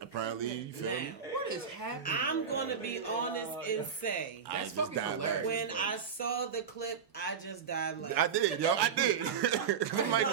Wait. Apparently, you feel me? What is happening? I'm gonna be honest and say, I That's just fucking died hilarious. when I saw the clip, I just died laughing. I did, yo, I did. I'm like,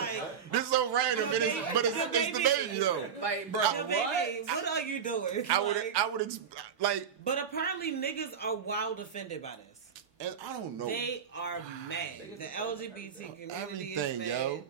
this is so random, and it's, but it's, it's the baby though. like, bro, Yo, what? baby, what are you doing? I would, Like, I would, ex- like, but apparently niggas are wild offended by this. and I don't know They are mad. The LGBT community everything, is yo, mad.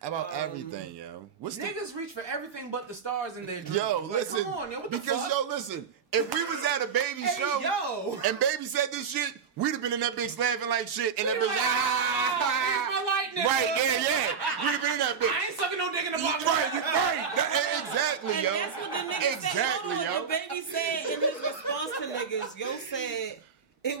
About Um, everything, yo. What's the Niggas reach for everything but the stars in their dreams. Yo, Like, listen. come on, yo, what the because fuck? yo, listen. If we was at a baby Hey, show yo. and baby said this shit, we'd have been in that bitch laughing like shit, and that Like, bitch ah, here's my light, right, yeah, yeah. We'd have been in that bitch. I ain't sucking no dick in the You box. right, you right. That- exactly, And yo. that's what the nigga Exactly, said. yo. Hold on, the baby said in his response to niggas, yo said it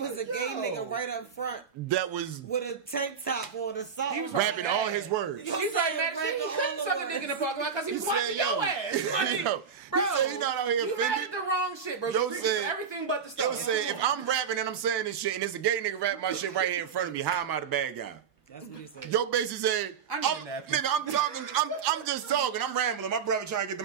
was a gay nigga right up front That was with a tank top on or something. He was rapping all his words. Yo, He's right, said man. rapping He couldn't suck a dick in the parking lot because he He was watching yo, your ass. Like, yo, bro, he said he not out here you offended. read the wrong shit, bro. Yo You said- everything but the stuff. Yo stuff. say if I'm rapping and I'm saying this shit and it's a gay nigga rap my shit right here in front of me, how am I the bad guy? That's what he said. Yo basically said, I'm, nigga, I'm talking, I'm, I'm just talking, I'm rambling. My brother trying to get the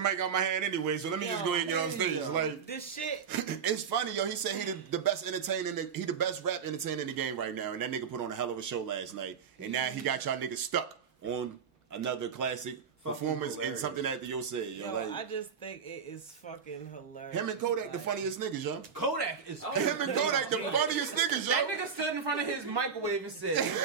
mic out my hand anyway, so let me just go ahead and get on stage. Like, This shit, it's funny, yo. He said he the, the best entertainer, the, he the best rap entertainer in the game right now, and that nigga put on a hell of a show last night, and now he got y'all niggas stuck on another classic performance and hilarious. something that yo said, yo. yo, like, I just think it is fucking hilarious. him and Kodak the funniest niggas, yo. Kodak is. Oh, him and Kodak the funniest niggas, yo. That nigga stood in front of his microwave and said,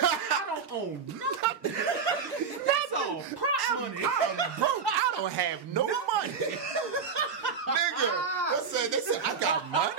"I don't own nothing. That's all prop money." I'm broke. I don't have no money. Nigga, they said, they said, I got money?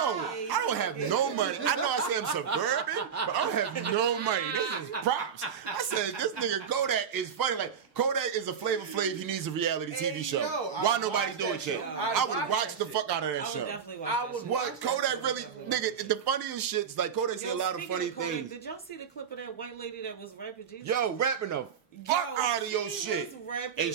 No, I don't have no money. I know I say I'm suburban, but I don't have no money. This is props. I said, this nigga Kodak is funny. Like, Kodak is a flavor flav. He needs a reality TV Hey, show. yo, Why nobody watch do it yet? shit. I I'd watch watch the shit. fuck out of I that would show. definitely watch I that would shit. What Kodak really, nigga, the funniest shit's like Kodak say a lot of speaking funny Kodak, things. Did y'all see the clip of that white lady that was rapping Jesus? Yo, rapping the fuck Yo, out of your shit. was rapping- And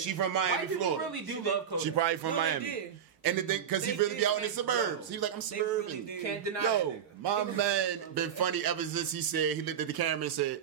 she from Miami, Florida. really do love Kodak. She probably from No, they Miami. And the thing, because he really did, be out in the suburbs. He was like, I'm They really suburban. Can't deny Yo, my man been funny ever since he said, he looked at the camera and said,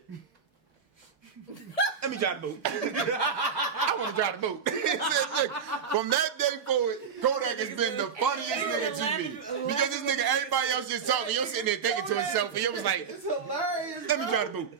let me drive the boat. I want to drive the boat. he said, look, from that day forward, Kodak has been the funniest nigga to me. Because this nigga, everybody else just talking, you're sitting there thinking to himself, and you was like, It's hilarious. let me drive the boat.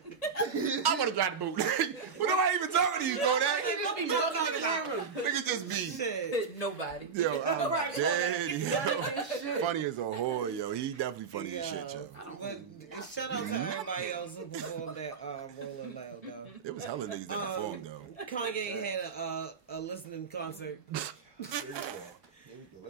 I want to drive the boat. but nobody even talking to you, Kodak. He just be looking at the camera. Nigga just be, Nobody. yo, I'm Right. dead, yo. Funny as a whore, yo. He definitely funny as shit, yo. But shout out to everybody else who performed that uh, Rolling Loud, though. It was hella niggas that Um, performed, though. Kanye had a, uh, a listening concert.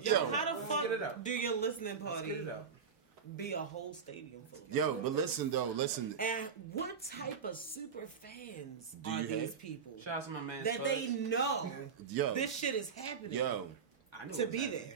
Yo. How the Let's fuck get it out. do your listening party get it out. be a whole stadium full? Yo, but listen though, listen. And what type of super fans Do are you these have- people Shout out to my man. that they Spud. know Yo, this shit is happening yo. I knew to it be was there?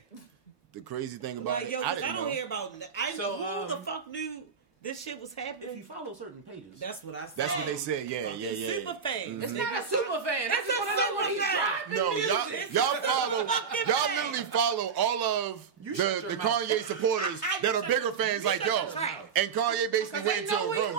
The crazy thing about Like it, yo, I 'cause I, didn't don't know. hear about. I So, who um, the fuck knew this shit was happening. If you follow certain pages, That's what I said. That's what they said. Yeah, yeah, yeah. Super fans. Mm-hmm. it's not a super fan. That's It's just a want to know what he's super fan. No, music. y'all, y'all follow, y'all fan. literally follow all of You the, the mouth. Kanye supporters I- that are bigger fans like shut yo. And Kanye basically Because went they into know a room.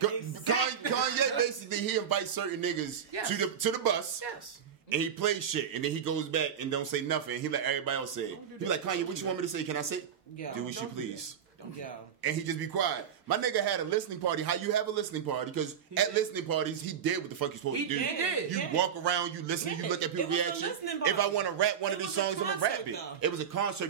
gonna be Exactly. Kanye basically he invites certain niggas Yes. to the to the bus. Yes. and he plays shit, and then he goes back and don't say nothing. He let everybody else say it. He like Kanye, what you want me to say? Can I say? Yeah. Do what you please. Yo. And he just be quiet. My nigga had a listening party. How you have a listening party? Because at did. listening parties, he did what the fuck you supposed He to do. did, did, You yeah. walk around, you listen, you look at It people reaction. If I want to rap one of these was a songs, I'm gonna rap it. though. It was a concert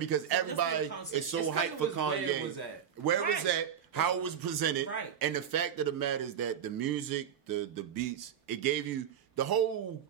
because listening everybody concert. is so It's 'cause hyped for was where Kanye. it was at. Where it was that? how it was presented, Right. and the fact of the matter is that the music, the the beats, it gave you the whole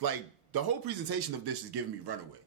like the whole presentation of this is giving me Runaway.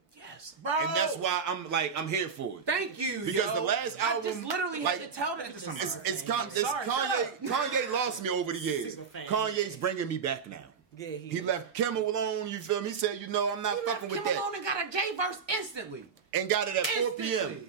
Yes, bro. And that's why I'm like I'm here for it. Thank you. Because yo. the last album, I just literally like, had to tell that to somebody. It's it's, Con- it's Kanye. Kanye lost me over the years. Kanye's bringing me back now. Yeah, he, He left Kim alone. You feel me? He said, you know, I'm not fucking with Kim that, alone and got a J verse instantly. and got it at 4 p.m.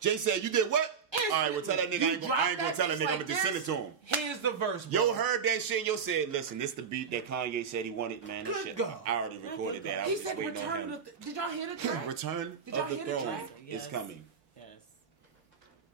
Jay said, you did what? All right, well tell that nigga I ain't gonna, I ain't gonna tell that nigga. I'm gonna just send it to him. Here's the verse. Bro. Yo heard that shit. Yo said, listen, this the beat that Kanye said he wanted, man. This Good shit, God. I already recorded that. I He was just said waiting on return him. of the. Did y'all hear the track? Return Did y'all of the hear the Throne track? is Yes. coming. Yes.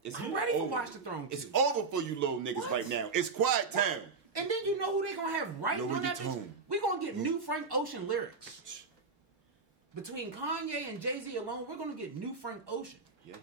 It's I'm ready for over. Watch the Throne. It's over for you little niggas What? right now. It's quiet time. And then you know who they gonna have right Louis on that? Vuitton. bitch? We gonna get new Frank Ocean lyrics. between Kanye and Jay Z alone, we're gonna get new Frank Ocean. Yeah.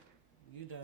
You done.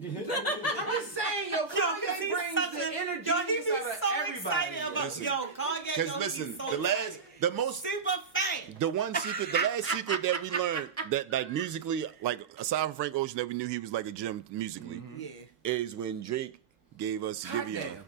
I'm just saying, yo, Yo, 'cause Kanye he's brings such the energy yo, he be so everybody. excited about Listen. yo Kanye. Because yo, he listen, so the last, excited. the most, super fan. the one secret, the last secret that we learned that like musically, like aside from Frank Ocean, that we knew he was like a gem musically, mm-hmm. Yeah. is when Drake gave us Hot Giveon. damn.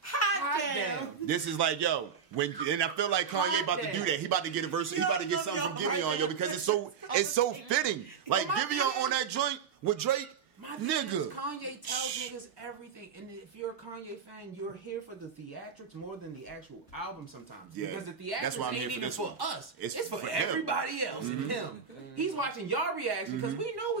Hot Hot damn. damn. This is like yo, when and I feel like Kanye Hot about to do that. He about to get a verse. He about to get yo, something from yo, Giveon, yo, because it's so it's so fitting. Like my Giveon on that joint with Drake, My nigga. Kanye tells niggas everything, and if you're a Kanye fan, you're here for the theatrics more than the actual album sometimes. Yeah. Because the theatrics That's why I'm ain't here for even this for one. us. It's It's, for, for. Mm-hmm. everybody else and him. He's watching y'all reaction because we know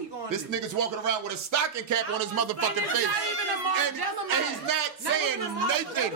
he going This to nigga's walking around with a stocking cap on his motherfucking face. not even a And, and he's not saying even a nothing.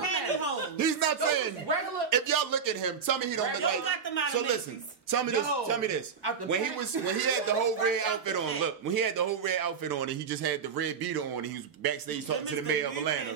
He's not saying. regular. If y'all look at him, tell me he don't look Yo, like. got them out So listen, tell me this. Tell me this. When he was when he had the whole red outfit on. Look, when he had the whole red outfit on, and he just had the red beater on, and he was backstage talking to the Them mayor of Atlanta.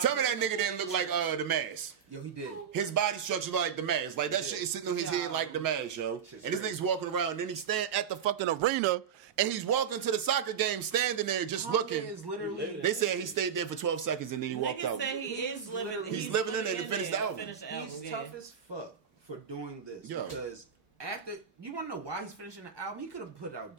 Tell me that nigga didn't look like uh the mask. Yo, he did. His body structure look like the mask. Like that shit is sitting on his head like the mask, yo. Shit's And this crazy. nigga's walking around, and then he stand at the fucking arena, and he's walking to the soccer game, standing there just looking. Is literally. They said he stayed there for 12 seconds and then he walked Niggas out. said he is living. He's living in there to finish the album. Finish the album. He's yeah. tough as fuck for doing this Yo. because after you want to know why he's finishing the album, he could have put out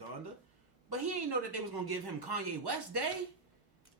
Donda, but he ain't know that they was gonna give him Kanye West Day.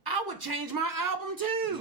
I would change my album too.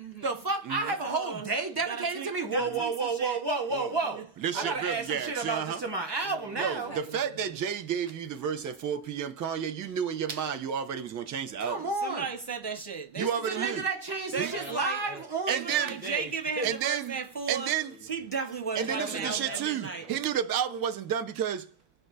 Mm-hmm. The fuck! I have a whole day dedicated to me. Whoa, whoa, whoa, whoa, whoa, whoa, whoa! This I gotta really- add some shit about uh-huh. this to my album now. Bro, the fact that Jay gave you the verse at 4 p.m., Kanye, you knew in your mind you already was going to change the album. Come on. Somebody said that shit. They You already knew. nigga that changed the They shit live on And then- Like Jay giving him And the then- verse at four. and then- he definitely wasn't. And then this is the shit too. He knew the album wasn't done because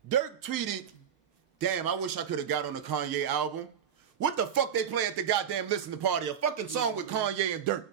Durk tweeted, "Damn, I wish I could have got on the Kanye album. What the fuck they play at the goddamn listening party? A fucking song with Kanye and Durk.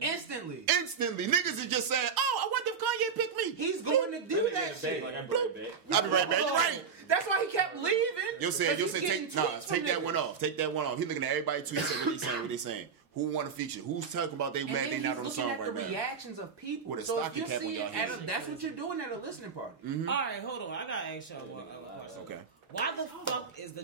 instantly. Instantly, niggas is just saying, "Oh, I wonder if Kanye picked me." He's going to do that shit. Like I'm right back. I'll be right back. You're right. That's why he kept leaving. You'll say, 'Cause you'll he's say, take nah, take that niggas. one off. Take that one off. He looking at everybody tweets and what they saying, what they saying. Who want to feature? Who's talking about they And mad they not on he's the looking song at the right now? reactions of people. With a so stocking you cap on see your head. that's what you're doing at a listening party. Mm-hmm. All right, hold on. I gotta ask y'all one question. Okay. Why the fuck is the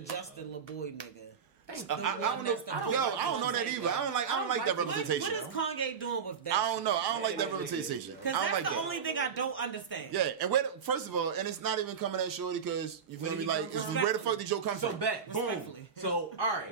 Justin LaBoy nigga? The I, I, I don't know. that's the Yo, voice I don't know that either. I don't like. I don't like that What- What, representation. what is Kanye doing with that? I don't know. I don't like that representation. I Because don't that's like the that. only thing I don't understand. Yeah, and where? The, first of all, and it's not even coming at Shorty because you feel me? Like, it's, where the fuck did Joe come So from? bet, boom. So all right,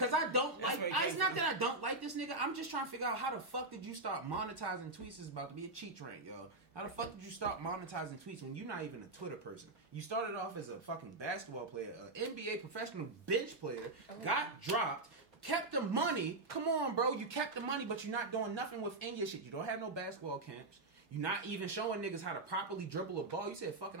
Because I don't That's like. I, it's not from. that I don't like this nigga. I'm just trying to figure out how the fuck did you start monetizing tweets? Is about to be a cheat train, yo. How the fuck did you start monetizing tweets when you're not even a Twitter person? You started off as a fucking basketball player, an NBA professional bench player, oh. got dropped. Kept the money. Come on, bro. You kept the money, but you're not doing nothing within your shit. You don't have no basketball camps. You're not even showing niggas how to properly dribble a ball. You said, fucking,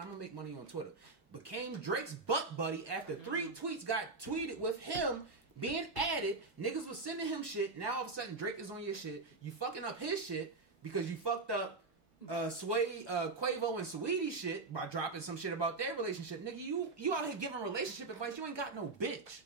I'm gonna make money on Twitter. Became Drake's butt buddy after three mm. tweets got tweeted with him being added. Niggas was sending him shit. Now all of a sudden Drake is on your shit. You fucking up his shit because you fucked up uh Sway uh Quavo and Saweetie shit by dropping some shit about their relationship. Nigga, you you out here giving relationship advice. You ain't got no bitch.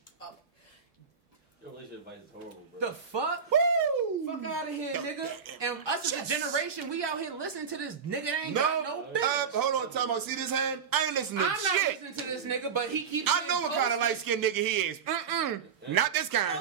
Your relationship advice is horrible, bro. The fuck? Woo! Fuck out of here, nigga. And us as a generation, we out here listening to this nigga that ain't No, got no bitch. uh, hold on, time out. See this hand? I ain't listening to this shit. I'm not shit. listening to this nigga, but he keeps. I know what getting kind of light skinned nigga he is. Mm-mm. Not this kind.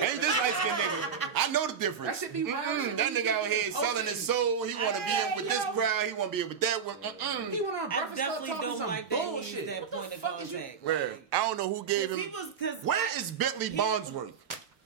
Ain't this light skinned nigga. I know the difference. That should be wild. Mm-mm. That nigga out here selling his soul. He want to be in with this crowd. He want to be in with that one. Mm-mm. He went on Breakfast Club definitely talking don't some like bullshit. that What the fuck is you- Where? I don't know who gave him. Was Where is Bentley Bondsworth?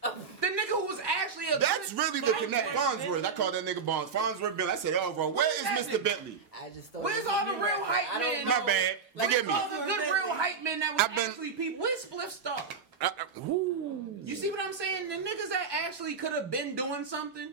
The nigga who was actually a That's really the fighter. connect. Farnsworth. I call that nigga Bonds. Farnsworth Bill. I said, oh, bro, where is Mr. Bentley? I just thought Where's all the real hype men? My bad. Like, Forgive me. All the good real hype men that was I've been- actually people. Where's Spliff Star? Uh, uh, ooh. You see what I'm saying? The niggas that actually could have been doing something.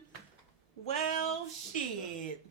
well shit.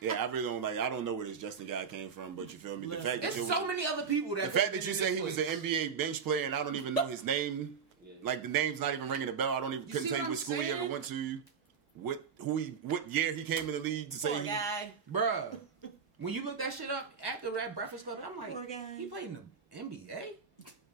Yeah, I really don't like. I don't know where this Justin guy came from, but you feel me. The Listen, fact that There's you so many other people that. the fact that you say he was an NBA bench player and I don't even know his name, Yeah. Like the name's not even ringing a bell. I don't even You couldn't tell you what what I'm school he ever went to, what who he what year he came in the league to say Poor he. guy. Bruh, when you look that shit up after that Breakfast Club, I'm like, he played in the NBA?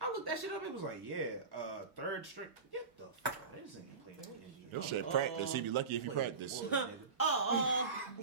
I looked that shit up. It was like, yeah, uh, third straight. Get the fuck. This ain't playing in the NBA. He'll shit practice. He'd be lucky if he practiced. Boy, nigga. Oh.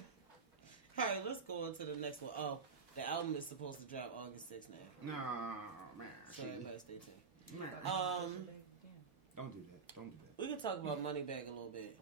All right, let's go on to the next one. Oh, The album is supposed to drop August 6th now. No, man. So everybody stay tuned. Man. Um, Don't do that. Don't do that. we can talk about Money Moneybagg a little bit.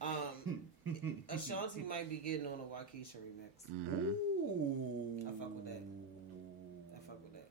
Um, Ashanti might be getting on a Wockesha remix. Mhm. Ooh. I fuck with that. I fuck with that.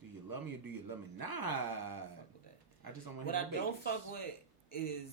Do you love me or do you love me not? I fuck with that. I just don't want What to I don't fuck with is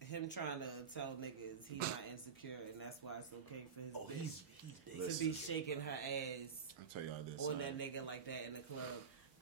him trying to tell niggas he's not insecure and that's why it's okay for his Oh, bitch he's he's to be shaking her ass I'll tell y'all this. on that nigga like that in the club.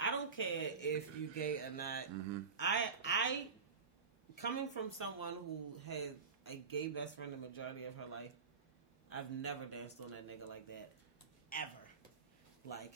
I don't care if you gay or not. Mm-hmm. I I coming from someone who had a gay best friend the majority of her life, I've never danced on that nigga like that. Ever. Like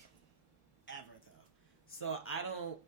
ever though. So I don't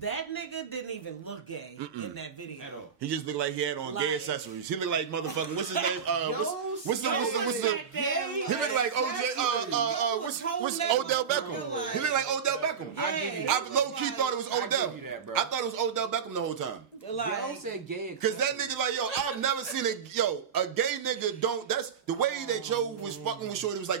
that nigga didn't even look gay in that video. At all. He just looked like he had on Like- gay accessories. He looked like motherfucking what's his name? Uh, what's, Yo, what's the what's the what's the? Gay, He looked like OJ. Uh, uh, uh, what's what's Odell Beckham? He looked like Odell Beckham. I Yeah. I low key thought it was I Odell. give you that. I thought it was Odell Beckham the whole time. Like, Yo said gay. Cause that nigga like yo, I've never seen a yo a gay nigga don't. That's the way that Joe was fucking with Shorty was like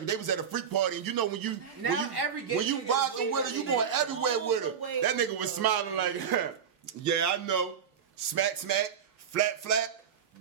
they was at a freak party and you know when you Now when you every gay when you nigga rocking with her, you going everywhere with her. That nigga was smiling like, yeah, I know. Smack, smack, flat, flat,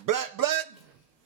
black, black.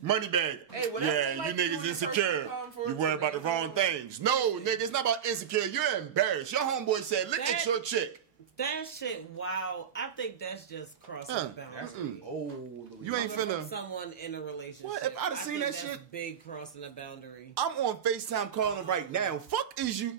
Money bag. Hey, yeah, you like you niggas insecure. personal time for You it, worrying about the wrong things. No, nigga, it's not about insecure. You're embarrassed. Your homeboy said, look at your chick. That shit, wow. I think that's just crossing Uh, the boundary. Oh, You ain't finna. someone in a relationship. What? If I'd have I seen think that that's shit- big crossing the boundary. I'm on FaceTime calling right now. Fuck is you.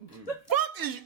Fuck is you.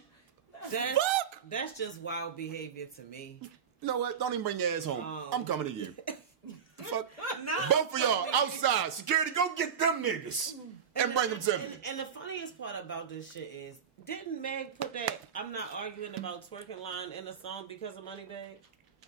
That's, Fuck! That's just wild behavior to me. You know what? Don't even bring your ass home. Um. I'm coming to you. Fuck. No. Both of y'all outside. Security, go get them niggas and bring them to me. And, and the funniest part about this shit is, didn't Meg put that "I'm not arguing about twerking" line in the song because of Moneybagg?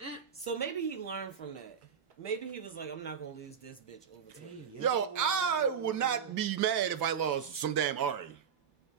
Mm. So maybe he learned from that. Maybe he was like, "I'm not gonna lose this bitch over twerking." Yo, I would not be mad if I lost some damn Ari.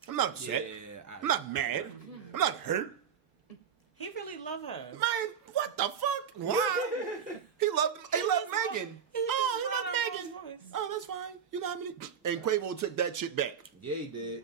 I'm not yeah. upset. I'm not mad. I'm not hurt. He really loved her. Man, what the fuck? Why? he loved he loved Megan. He Oh, just he loved Megan. Oh, oh, that's fine. You know how many? And Quavo took that shit back. Yeah, he did.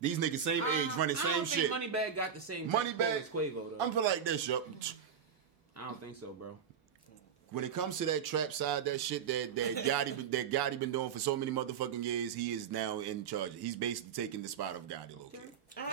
These niggas same age, running I same don't shit. think Moneybagg got the same Moneybagg- type of pull as Quavo though. I'm feel like this, yo. I don't think so, bro. When it comes to that trap side, that shit that that Gotti been- that Gotti been doing for so many motherfucking years, he is now in charge. He's basically taking the spot of Gotti, low key.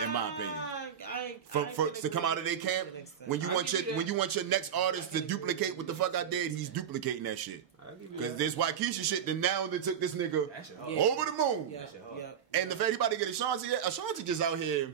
In my opinion. Ah, I, I, For, I for can to come out of their camp, when you I want your you that. when you want your next artist to duplicate what the fuck I did, he's duplicating that shit. I'll give you Because this Wockesha shit, then now they took this nigga That shit hard. Yeah. over the moon. yeah, shit hard. yeah. And if anybody get a Ashanti, yet, Ashanti just out here,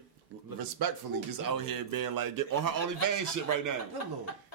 respectfully, just out here being like on her OnlyFans shit right now.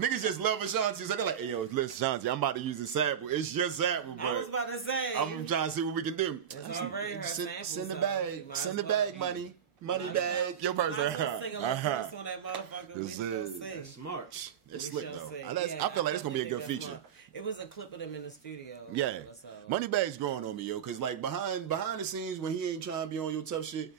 Niggas just love Ashanti, so they're like, "Hey yo, listen, Ashanti, I'm about to use the sample. It's your sample, I was about to say. I'm trying to see what we can do. It's already her Send, sample, send the bag, send the bag, be- money, money bag. Your person. might as well sing Uh-huh. on that motherfucker. We This shall is- see. Smart. It's We slick though. I, that's- Yeah, I feel like it's gonna be a good feature. that's smart. It was a clip of them in the studio. Yeah, So. Moneybagg's growing on me, yo. Cause like behind behind the scenes when he ain't trying to be on your tough shit,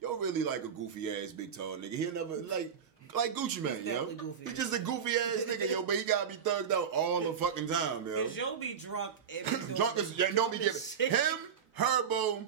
yo, really like a goofy ass big tall nigga. He'll never like like Gucci Mane, yo. goofy. He's just a goofy ass nigga, yo. But he gotta be thugged out all the fucking time, yo. Cause you'll be drunk and be Drunk as yeah, don't be giving him, Herbo,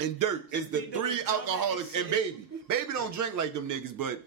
and Durk is the three alcoholics and. Baby. Baby don't drink like them niggas, but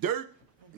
Durk.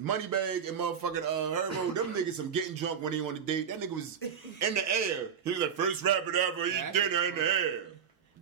Moneybag and motherfucking uh, Herbo, them niggas some getting drunk when they on the date. That nigga was in the air. He was like first rapper to ever eat dinner in the air.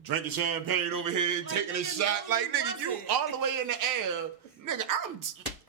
Drinking champagne over here, taking a shot. Like nigga, you all the way in the air. Nigga, I'm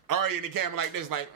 already in the camera like this, like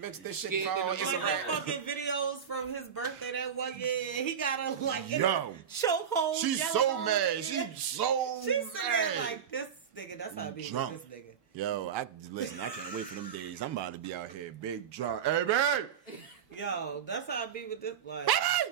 mix this shit to It's a Like the fucking videos from his birthday that one year, he got a like Yo. chokehold. She's so mad. She's so She's mad. like this nigga. That's how I be Drunk. with this nigga. Yo, I listen. I can't wait for them days. I'm about to be out here big drunk. Hey man, Yo, that's how I be with this. Like,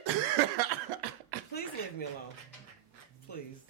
please leave me alone. Please.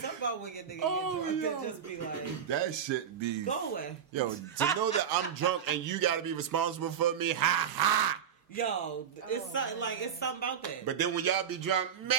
Something about when your nigga Oh, get drunk yo. and just be like, that shit be. go away. Yo, to know that I'm drunk and you got to be responsible for me, ha ha. Yo, it's something like it's something about that. But then when y'all be drunk, man,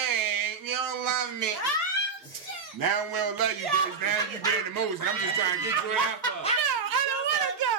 you don't love me. Ah, Now we don't love you, bitch. Now you being emotional. I'm just trying to get you out. Fuck. I don't want to go.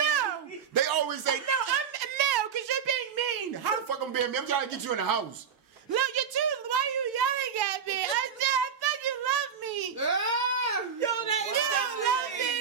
No. They always say, no, I'm no, because you're being mean. How the fuck I'm being mean? I'm trying to get you in the house. Look, you're too. Why are you yelling at me? didn't love me. Ah, yo, they you don't love me.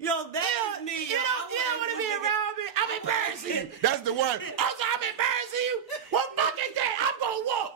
Yo, they. Me, you yo, don't. You don't want to be around me. I'm embarrassing. That's the one. Also, I'm embarrassing you. One fucking day, I'm gonna walk.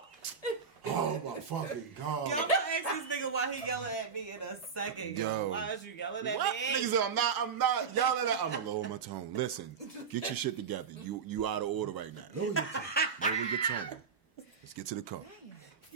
Oh my fucking god! Yo, I'm ask this nigga why he yelling at me in a second. Yo, why is you yelling at what? me? Niggas, I'm not, I'm not yelling at. I'm gonna lower my tone. Listen, get your shit together. You you out of order right now. Lower your tone. Lower your tone. Let's get to the car.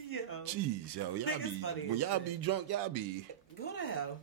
Yo, Jeez, yo, y'all Niggas be funny when as y'all shit. be drunk, y'all be. go to hell.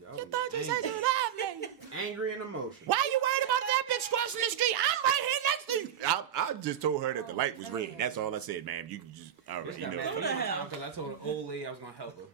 Y'all You be angry, angry and emotional. Why you worried about that bitch crossing the street? I'm right here next to you. I, I just told her that the oh, light was red. That's all I said, man. You can just all right, Bitch you know. mad Go to hell. because I told an old lady I was gonna help her.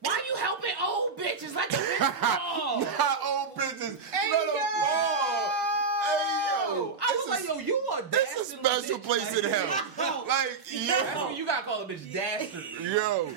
Why you helping old bitches like a bitch? Oh. Not old bitches. Let 'em fall. Yo, I was This like, is- yo, you are It's a special place in hell. Like yo, you gotta call a bitch dastard. yo,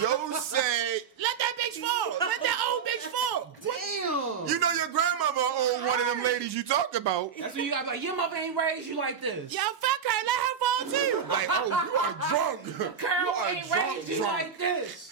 yo said, let that bitch fall. Let that old bitch fall. Damn. You know your grandmother owned one of them ladies you talked about. That's when you gotta be like, your mother ain't raised you like this. Yo, fuck her, let her fall too. Like, oh, you are drunk. you are ain't drunk, raised you drunk. like this.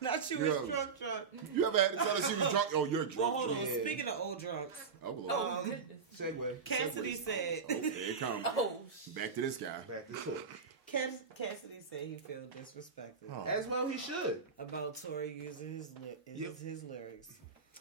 Not you Yo. was drunk, drunk. You ever had to tell her she was drunk? Oh, you're drunk. Well, drunk. hold on. Yeah. Speaking of old drunks, Oh, Lord. Oh, Um, goodness. segue. Cassidy said. Okay, it comes. Oh, Back to this guy. Back to it. Cass- Cassidy said he felt disrespected Oh. As well he should. about Tory using his li- his, Yep. his lyrics.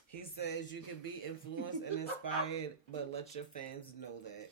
He says you can be influenced and inspired, but let your fans know that.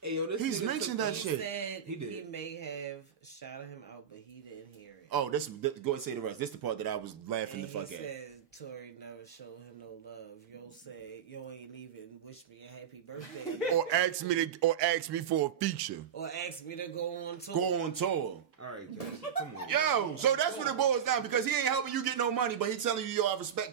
Hey yo, this He's mentioned took- that He shit. said He he, may have shouted him out, but he didn't hear it. Oh, this, this go and say the rest. This the part that I was laughing and the fuck he at. said Tory never showed him no love. Yo said yo ain't even wish me a happy birthday Or ask me to, or ask me for a feature. or asked me to go on tour. Go on tour. All right, Cassidy, come on. Yo, so that's what it boils down because he ain't helping you get no money, but he telling you, yo, I respect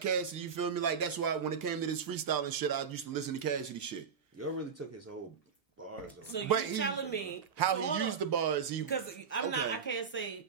Cassidy. You feel me? Like that's why when it came to this freestyling shit, I used to listen to Cassidy shit. Yo really took his whole bars. So you But he- telling me How so he used the bars, he Because I'm not. I can't say.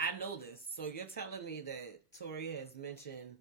I know this. So you're telling me that Tory has mentioned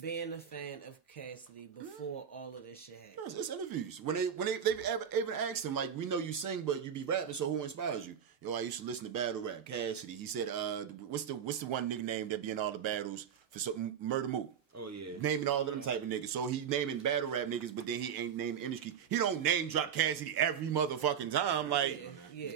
being a fan of Cassidy before all of this shit happened. Yes, it's interviews. When they when they they've ever, even asked him like, we know you sing, but you be rapping, so who inspires you? Yo, I used to listen to battle rap. Cassidy. He said, uh, what's the what's the one nigga name that be in all the battles for so, Murda Mook? oh yeah. Naming all of them type of niggas. So he naming battle rap niggas, but then he ain't name industry. He don't name drop Cassidy every motherfucking time. Like Yeah, yeah.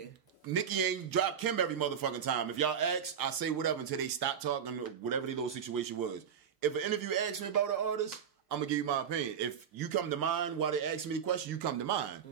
Nikki ain't drop Kim every motherfucking time. If y'all ask, I say whatever until they stop talking, whatever the little situation was. If an interview asks me about an artist, I'm gonna give you my opinion. If you come to mind while they ask me the question, you come to mind.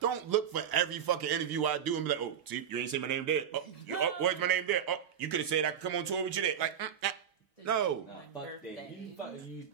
Don't look for every fucking interview I do and be like, oh, see, you ain't say my name there. Oh, you, oh where's my name there? Oh, you could have said I could come on tour with you there. Like, mm, mm. no. Nah, fuck that. You fuck you t-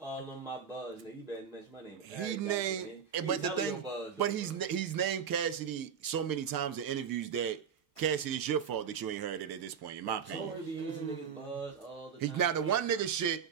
all on my buzz, nigga. You better mention my name. He named, but the thing, buzz, but he's he's named Cassidy so many times in interviews that Cassidy, it's your fault that you ain't heard it at this point, in my opinion. Tory be using niggas buzz all the He, now the one nigga shit,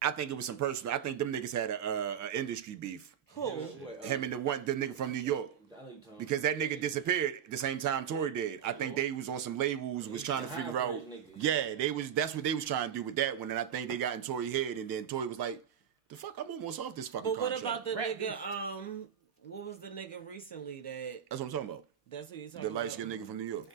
I think it was some personal. I think them niggas had a, a, a industry beef. Who? Him and the one the nigga from New York. I know you talking Because that nigga disappeared the same time Tory did. I think they was on some labels, was trying to figure out. Yeah, they was. That's what they was trying to do with that one, and I think they got in Tory head, and then Tory was like, "The fuck, I'm almost off this fucking But what contract." about the Rap nigga? Um, what was the nigga recently that? That's what I'm talking about. That's who you talking The about? light skinned nigga from New York,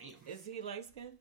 Is he light skinned?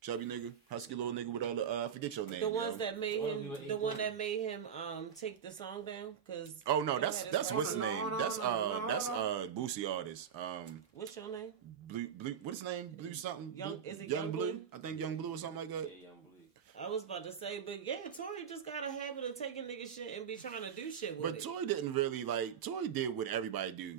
Chubby nigga, husky little nigga with all the. Uh, I forget your name. The ones yo. that made him, the one that made him um take the song down because. Oh no, that's that's what's his name. That's uh that's uh Boosie artist. Um, What's your name? blue blue. What's his name? Blue something. Young- Blue- is it Young, Yung Bleu? Blue? I think Yung Bleu or something like that. Yeah, Yung Bleu. I was about to say, but yeah, Tory just got a habit of taking nigga shit and be trying to do shit with it. But it. Tory didn't really like. Tory did what everybody do.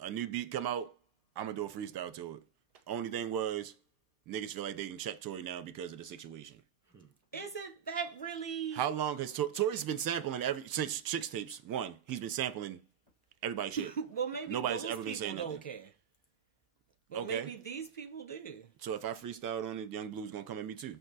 A new beat come out, I'm gonna do a freestyle to it. Only thing was, niggas feel like they can check Tory now because of the situation. Isn't that really? How long has Tor- Tory's been sampling every since Chixtapes? One, he's been sampling everybody's shit. well, maybe Nobody's ever been saying don't nothing. care. But Okay. maybe these people do. So if I freestyled on it, Yung Bleu's gonna come at me too.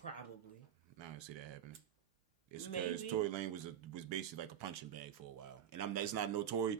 Probably. Nah, I don't see that happening. It's because. Tory Lane was a, was basically like a punching bag for a while, and I'm that's not no Tory.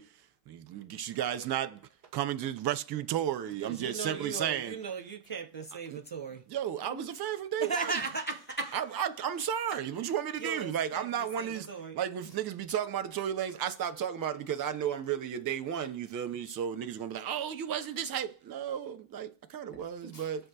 Get you guys not coming to rescue Tory. I'm You just know simply you are- saying. You know, you Captain Salvatore. Uh, yo, I was a fan from day one. I, I, I'm sorry. What you want me to do? Like, I'm not one of these. Like, when niggas be talking about the Tory Lanez, I stop talking about it because I know I'm really a day one. You feel me? So niggas gonna be like, "Oh, you wasn't this hype." No, like I kind of was, but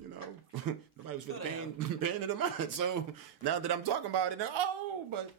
you know, nobody was really paying paying it a mind. So now that I'm talking about it, they're, oh, but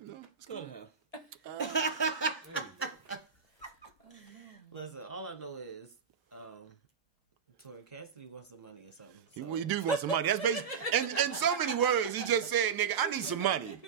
you know, it's Go cool. to hell. Uh, Know is um, Tory Cassidy wants some money or something. So. He, he do want some money. That's basically and in so many words. He just said, "Nigga, I need some money."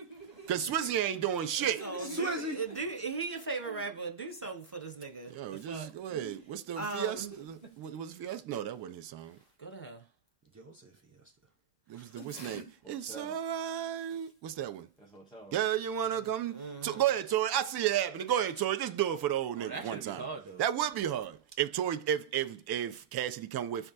Cause Swizzy ain't doing shit. So, Swizzy, uh, do, he your favorite rapper? Do something for this nigga. Yo, just go ahead. What's the um, Fiesta? Was Fiesta? No, that wasn't his song. Go to hell. Yo said Fiesta. It was the, what's the name? It's alright. What's that one? That's hotel. Girl, you wanna come? Mm. So, go ahead, Tory. I see it happening. Go ahead, Tory. Just do it for the old oh, nigga that one should be time. hard, that would be hard if Tory, if if if Cassidy come with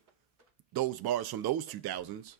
those bars from those two thousands.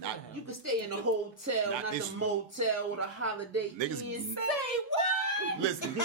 Not You can stay in a hotel, Not not, this the one. motel with a holiday Niggas- inn. Say what? listen.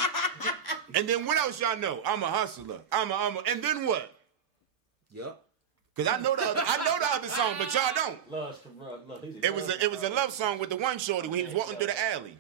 and then what else y'all know? I'm a hustler. I'm a I'm a. And then what? Yup. Cause I know the other, I know the other song, but y'all don't. Love to rub. Love. It was a it was a love song with the one shorty when he was walking through the alley.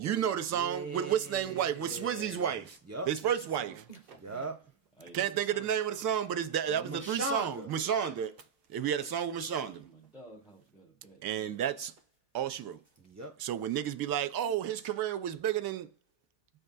You know the song with what's name wife with Swizzy's wife, Yup. his first wife. Yup. Can't think of the name of the song, but it's that that was the three Mashonda. songs. Mashonda. If we had a song with Mashonda, My dog house got and that's all she wrote. Yup. So when niggas be like, "Oh, his career was bigger than,"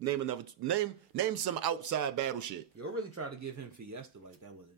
name another name name some outside battle shit. Yo really tried to give him Fiesta like that wasn't Jay though. Like,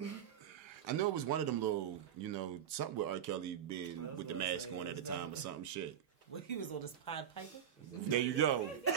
I know it was one of them little, you know, something with R. Kelly being with the mask on at the time or something shit. When he was on his Pied Piper. There you go.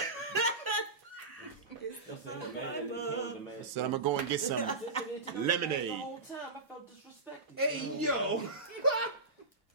That's it, the man. He was the man. Said I'm gonna go and get some lemonade. The whole time I felt disrespected. hey yo.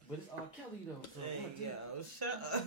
But it's R. Kelly though. So Hey, what do you- yo, shut up.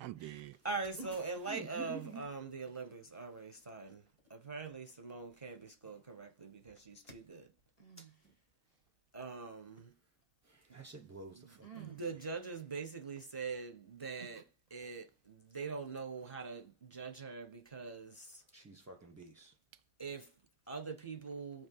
I'm dead. All right, so in light of um, the Olympics already starting, apparently Simone can't be scored correctly because she's too good. Um, That shit blows the fuck. up. the judges basically said that it they don't know how to judge her because She's fucking beast. if other people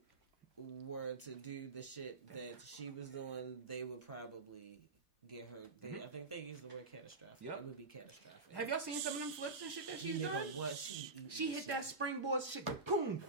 were to do the shit that she was doing, they would probably get her. They, I think they use the word catastrophic. Yep. It would be catastrophic. Have y'all seen some of them flips and shit that she's done? what she, She hit that springboard shit. Boom.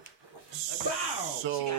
So She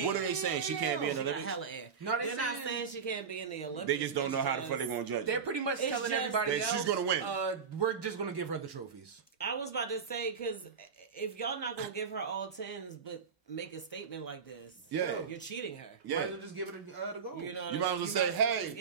air. what are they saying? She can't be in She the got Olympics. hella air. No, they They're not saying- saying she can't be in the Olympics. They just don't know how the fuck they're gonna judge. They're her. pretty much It's telling just- everybody That she's gonna win. Uh, we're just gonna give her the trophies. I was about to say because if y'all not gonna give her all tens, but make a statement like this, Yeah. you're cheating her. Yeah. Might as well just give it a, uh, the goal. You know, what You I might as mean? well say, might- "Hey,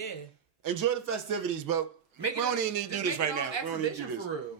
yeah." Enjoy the festivities, but Make we it don't a- even need to do just this make right it all now. We don't need to do exhibition this. for real.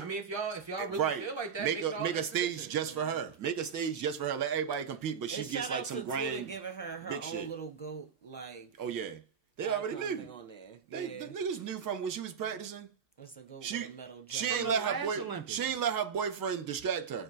I mean, if y'all if y'all really right. feel like that, make it a make a stage exhibition. just for her. Make a stage just for her. Let everybody compete, but she And gets shout like some to grand. giving her her big own shit. little goat like. Oh yeah, they already knew. on there. They, yeah. the niggas knew from when she was practicing. it's a goat She with a metal. she ain't let her boy Olympics. she ain't let her boyfriend distract her.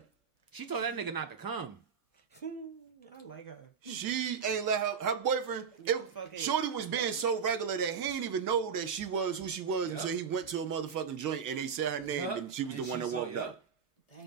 She told that nigga not to come. I like her. She ain't let her her boyfriend. It, Shorty was being so regular that he ain't even know that she was who she was until he went to a motherfucking joint and they said her name Yup. and she was the one that saw- walked up. Damn.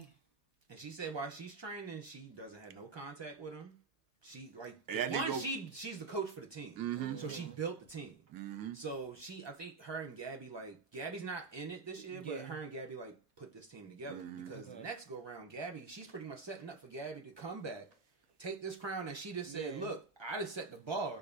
And she said while she's training, she doesn't have no contact with him. She like And one, go- she she's the coach for the team, Mhm. so she built the team. Mm-hmm. So she, I think her and Gabby like Gabby's not in it this year, but her and Gabby like put this team together Mhm. because Okay. the next go round, Gabby, she's pretty much setting up for Gabby to come back, take this crown and she just said, Yeah. look, I just set the bar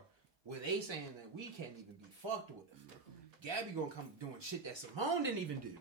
with they saying that we can't even be fucked with. Gabby gonna come doing shit that Simone didn't even do.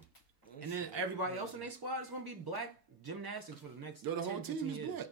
And then everybody else in their squad is gonna be black gymnastics for the next. Yo, the whole team is years. black,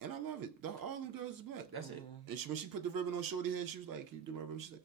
and I love it. The, all them girls is black. That's it. And she, when she put the ribbon on Shorty head, she was like, "Keep the ribbon." She said,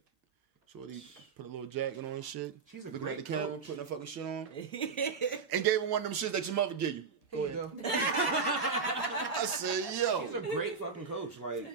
Shorty put a little jacket on and shit. She's a looking at the great camera, coach. putting her fucking shit on, and gave her one of them shits that your mother give you. Here you go. I said, "Yo, She's a great fucking coach, like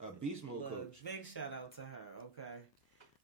a beast mode Look, coach. big shout out to her. Okay.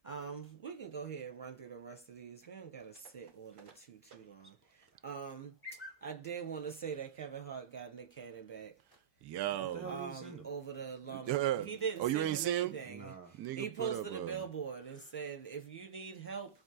Um, we can go ahead and run through the rest of these. We don't gotta sit on them too too long. Um, I did want to say that Kevin Hart got Nick Cannon back yo, um, did he send him? over the long. Yeah. He didn't. Oh, you ain't seen him? anything. Nah. nigga, He put posted up a a- billboard and said, "If you need help,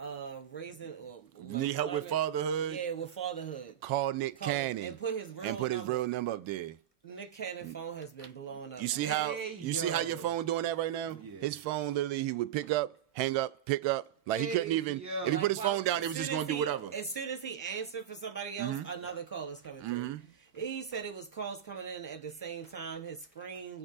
uh, raising uh, or Need help with fatherhood? yeah, with fatherhood, Call Nick call Cannon and put his real and put his number. real number up there. Nick Cannon phone has been blown up. You see how Hey, you see how your phone doing that right now? Yeah. His phone literally he would pick up, hang up, pick up. Like he couldn't even yo. if he put his Wow, phone down, it was just gonna as do whatever. As soon as he answered for somebody else, mm-hmm. another call is coming through. Mm-hmm. He said it was calls coming in at the same time. His screen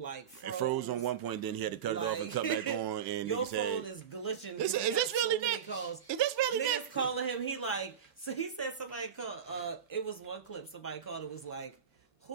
like froze. It froze on one point, then he had to cut it off and cut back on, and your nigga said, phone is glitching. Is, is this really Nick? Calls. Is this really Nick? calling him. He like so he said somebody called. Uh, it was one clip somebody called. It was like,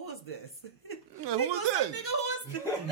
who is this? Yeah, who was this? Nigga, who is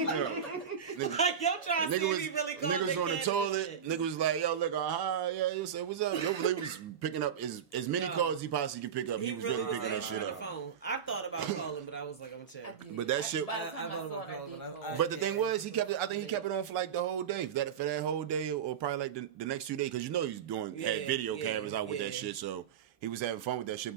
Nigga, Like, yo, trying to nigga see was, if he really called nigga was on the toilet. Nigga was like, yo, look, uh, hi, yeah, you said, what's up? Yo, they was picking up as, as many No. calls he possibly could pick up. He, was really picking that shit up. phone. I thought about calling, but I was like, I'm gonna check. But that I- shit- I- I I, don't saw know it, I how, did but I- I- But the thing was, he kept it. I think he kept it on for like the whole day. For that for that whole day, or probably like the, the next two days, because you know he's doing had video yeah, cameras out with yeah. that shit. So he was having fun with that shit.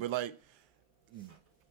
But like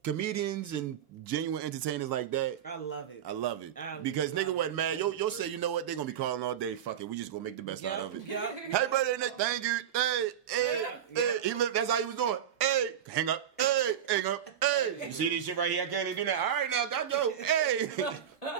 comedians and genuine entertainers like that, I love it. I love it I because nigga love wasn't mad. Yo, yo said, you know what? They gonna be calling all day. Fuck it, we just gonna make the best out of it. Yup, yup. Hey, brother, Nick, thank you. Hey, hey, hey. He looked, that's how he was doing. Hey, hang up. Hey, hang up. Hey, you see this shit right here? I can't even do that. All right, now, gotta go. Hey.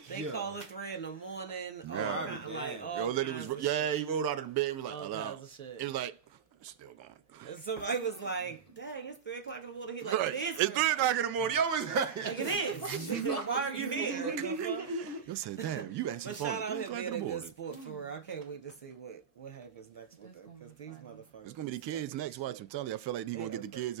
They Yeah. call at three in the morning. All Yeah. kind, like all Yo, lady kinds was, of yeah, he rolled out of the bed. He was like, All allow. kinds of shit. It was like, still going. Shit. And Somebody was like, "Dang, it's three o'clock in the morning." He like, Right. "It is." It's three o'clock in the morning. Yo, Like, it's it is. He's like, Why are you here? Yo said, damn, you answered But the phone. shout out Three him o'clock in being the a good morning. sport for real. I can't wait to see what what happens next with them because these motherfuckers. It's gonna be the kids next. Watch, I'm telling you. I feel like he gonna get the kids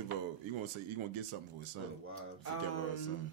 involved. He gonna say he gonna get something for his son. Wild. Forget about son. Um,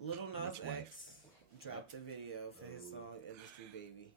Lil Nas X dropped a video for his song "Industry Baby."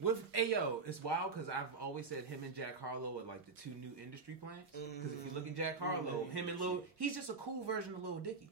With Ayo, it's wild because I've always said him and Jack Harlow are like the two new industry plants. Because if you look at Jack Harlow, Mhm. him and Lil, he's just a cool version of Lil Dicky.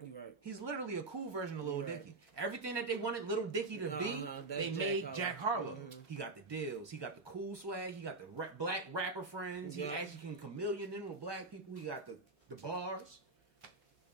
Right. He's literally a cool version of Lil Right. Dicky. Everything that they wanted Lil Dicky to be, Uh-huh, they Jack made Harlow. Jack Harlow. Mhm. He got the deals. He got the cool swag. He got the ra- black rapper friends. Yeah. He actually can chameleon in with black people. He got the, the bars.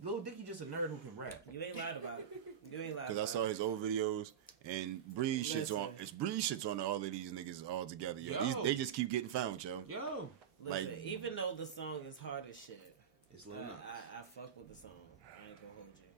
Lil Dicky just a nerd who can rap. You ain't lied about it. You ain't lied. Cause I saw his old videos and Breeze shits on. It's Breeze shits on all of these niggas all together. Yo, Yo. These, they just keep getting found, yo. Yo, Listen, like- even though the song is hard as shit, it's I, Lil Nas. I, I fuck with the song. I ain't gonna hold you.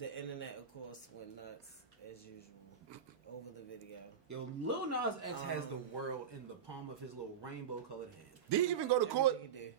The internet, of course, went nuts as usual over the video. Yo, Lil Nas X has Um, the world in the palm of his little rainbow colored hand. Did he even go to court? He did.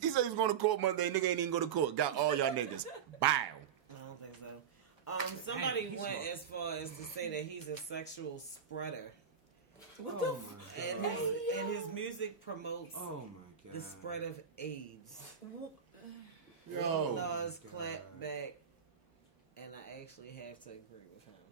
He said he was going to court Monday. Nigga ain't even go to court. Got all y'all niggas. Bow. I don't think so. Um, somebody Damn, went smart. as far as to say that he's a sexual spreader, What oh the? my and his, and his music promotes Oh my god. the spread of AIDS. F- Yo. Nas God. clapped back, and I actually have to agree with him.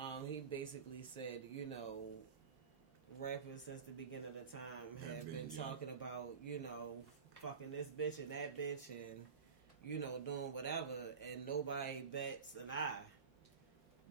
Um, he basically said, you know, rappers since the beginning of the time have Have been been, yeah. talking about, you know, fucking this bitch and that bitch and, you know, doing whatever, and nobody bats an eye.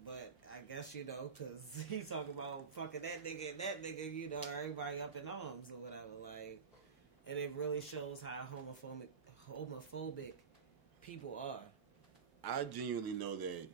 But I guess, you know, because he's talking about fucking that nigga and that nigga, you know, everybody up in arms or whatever. Like, and it really shows how homophobic homophobic people are. I genuinely know that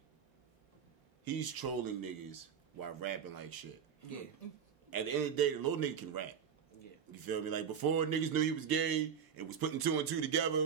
he's trolling niggas while rapping like shit. Yeah, At the end of the day, the little nigga can rap. yeah. You feel me? Like before niggas knew he was gay and was putting two and two together,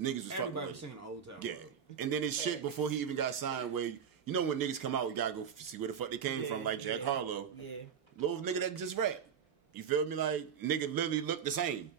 niggas was fucking Everybody him. singing Old Town Yeah. Road. And then his shit before he even got signed where you know when niggas come out, we gotta go see where the fuck they came Yeah, from, like Jack yeah. Harlow. Yeah, Little nigga that just rap. You feel me? Like nigga literally look the same.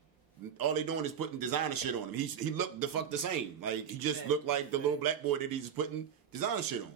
All they doing is putting designer shit on him. He he looked the fuck the same. Like he just looked like the little black boy that he's putting designer shit on.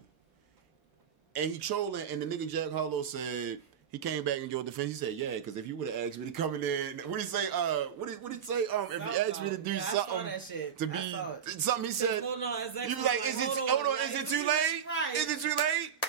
And he trolling, and the nigga Jack Harlow said he came back in your defense. He said, "Yeah, because if you would have asked me to come in there, what did he say? Uh, what did what did he say? Um, if you asked me to do Yeah, something to be something, he said." Hold on, exactly. He was like, "Is it hold on? Is it too late? Right. Is it too late?"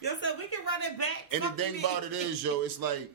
Yo said we can run it back. And the thing about it is, yo, it's like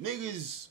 niggas.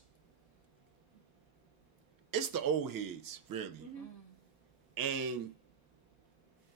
It's the old heads, really. And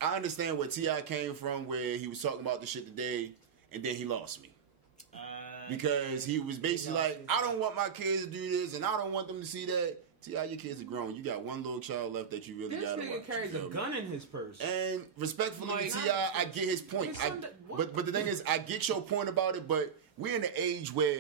I understand where T.I. came from, where he was talking about the shit today, and then he lost me because he was basically lost like, "I don't want my kids to do this, and I don't want them to see that." T.I., your kids are grown. You got one little child left that you really This got to This nigga watch. carries a gun in his purse. And respectfully Like- to T.I., I get his point. I, but but the thing is, I get your point about it. But we're in an age where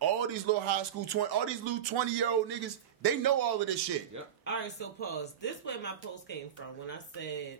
all these little high school twenty, all these little twenty year old niggas, they know all of this shit. Yep. All right, so pause. This where my post came from when I said,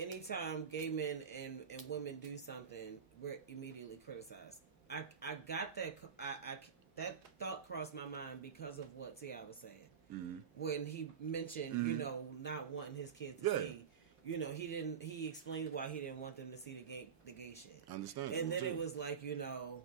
anytime gay men and, and women do something, we're immediately criticized. I I got that I, I that thought crossed my mind because of what T.I. was saying Mhm. when he mentioned you Mhm. know not wanting his kids to Yeah. see. You know he didn't. He explained why he didn't want them to see the gay the gay shit. I understand. And then too. it was like, you know,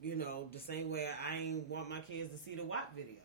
you know, the same way I ain't want my kids to see the WAP video.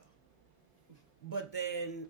But then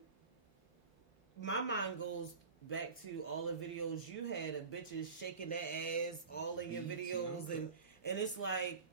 my mind goes back to all the videos you had of bitches shaking their ass all in your videos and and it's like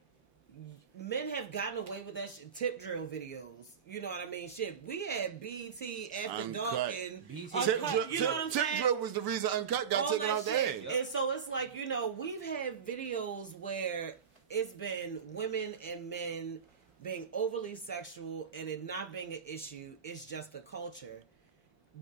men have gotten away with that shit, tip drill videos. You know what I mean? Shit, we had BET after dark and BET. Uncut, Tip, drill, you know tip, drill was the reason Uncut got all taken out shit. And so it's like, you know, we've had videos where it's been women and men being overly sexual and it not being an issue. It's just the culture.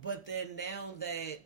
But then now that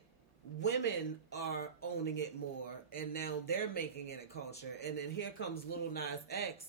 women are owning it more and now they're making it a culture and then here comes Lil Nas X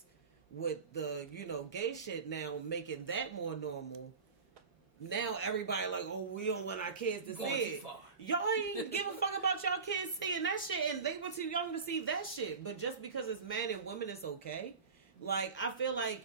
with the, you know, gay shit now making that more normal. Now everybody like, oh, we don't want our kids to Going see it. Y'all ain't give a fuck about y'all kids seeing that shit, and they were too young to see that shit. But just because it's man and women, it's okay. Like I feel like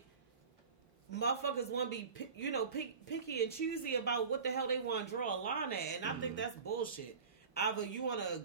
motherfuckers want to be, you know, pick, picky and choosy about what the hell they want to draw a line at, and I think mm. that's bullshit. Either you want to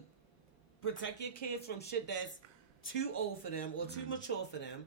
protect your kids from shit that's too old for them or too mature for them,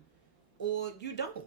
or you don't.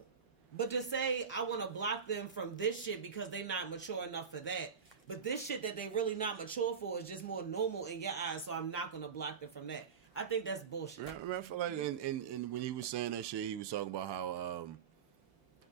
But to say I want to block them from this shit because they're not mature enough for that, but this shit that they really not mature for is just more normal in your eyes, so I'm not gonna block them from that. I think that's bullshit. I I feel like, and, and, and when he was saying that shit, he was talking about how um,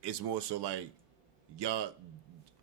it's more so like y'all.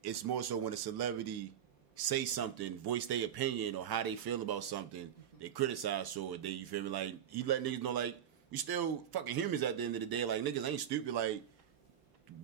It's more so when a celebrity say something, voice their opinion or how they feel about something, they criticize so they you feel me like he let niggas know like we still fucking humans at the end of the day. Like niggas ain't stupid. Like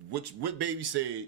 which what baby said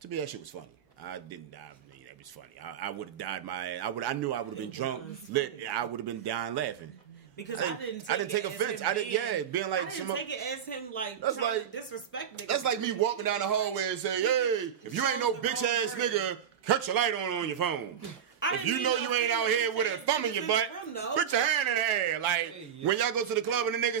to me that shit was funny. I didn't die. nigga, That was funny. I, I would have died my ass. I would. I knew I would have been drunk, lit. I would have been dying laughing. Because I I, didn't-. Take I didn't take offense. I didn't- yeah, being like I didn't some- take it as him like That's like- disrespect niggas. That's like me walking down the hallway and saying, "Hey, if you ain't no bitch ass nigga, cut your light on on your phone. I If you know you ain't out here with a thumb in your butt, room, put your hand in the air. Like when y'all go to the club and the nigga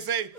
say,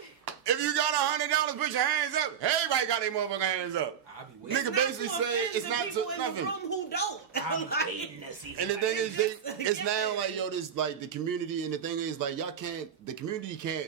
if you got a hundred dollars, put your hands up. Everybody got their motherfucking hands up. I be waiting. Nigga basically to say it's not to nothing. The who don't. I be Like- waiting to see. And the thing is, they, it's now like yo, this like the community, and the thing is like y'all can't, the community can't,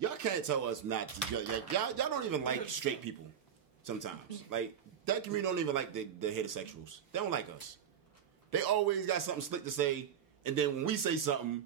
y'all can't tell us not to. Y'all, y'all, y'all don't even like straight people. Sometimes, like that community don't even like the, the heterosexuals. They don't like us. They always got something slick to say, and then when we say something,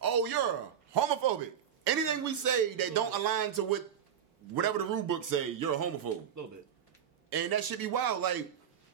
oh, you're homophobic. Anything we say that don't align to what whatever the rule book say, you're a homophobe, A little bit. and that should be wild. Like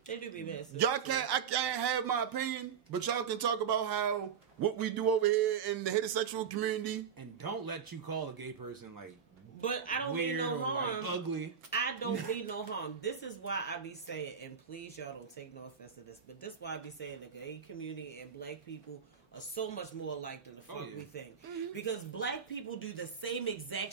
They do be bad. Y'all can't. I can't have my opinion, but y'all can talk about how what we do over here in the heterosexual community. And don't let you call a gay person like But I don't mean no harm. like ugly. I don't mean no harm. This is why I be saying, and please y'all don't take no offense to this, but this is why I be saying the gay community and black people are so much more alike than the oh, fuck Oh, yeah. we think. Mm-hmm. Because black people do the same exact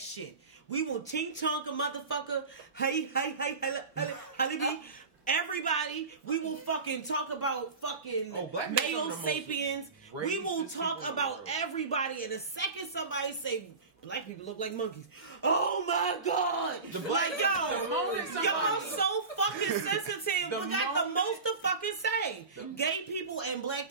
shit. We will ching chonk a motherfucker. Hey, hey, hey, hey, hey, hey, hey, Everybody, we will fucking talk about fucking Oh, black men are male some of the most sapiens. We will talk people in the about everybody. And the second somebody say black people look like monkeys, oh my god! The black- like, yo, the moment y'all somebody- so fucking sensitive. The we got the most to fucking say. Gay people and black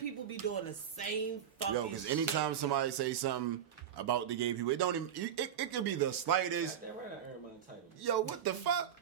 people be doing the same fucking. Yo, because anytime somebody say something about the gay people, it don't even. It, it could be the slightest. That right, I earned my title. Yo, what the fuck?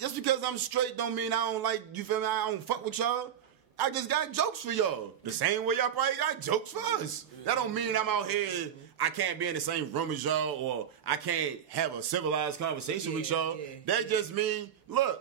Just because I'm straight don't mean I don't like. You feel me? I don't fuck with y'all. I just got jokes for y'all. The same way y'all probably got jokes for us. That don't mean I'm out here. I can't be in the same room as y'all, or I can't have a civilized conversation with y'all. yeah, that just mean, look,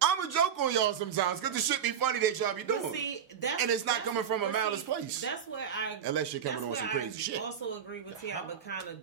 I'm a joke on y'all sometimes because it should be funny that y'all be doing. see, And it's not coming from a malice see, place. That's where I. Unless you're coming on some where crazy shit. I. Also agree with T.I., uh-huh. but kind of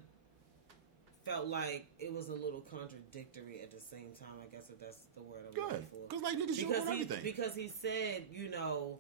felt like it was a little contradictory at the same time. I guess if that's the word I'm Good. looking for. Because, like, niggas joke because on he everything. because he said, you know,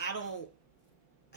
I don't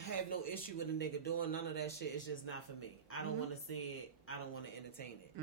have no issue with a nigga doing none of that shit. It's just not for me. I Mm-hmm. don't want to see it. I don't want to entertain it.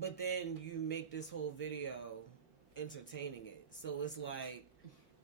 But then you make this whole video entertaining it. So it's like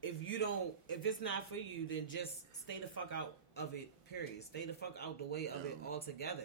if you don't if it's not for you, then just stay the fuck out of it, period. Stay the fuck out the way of it altogether.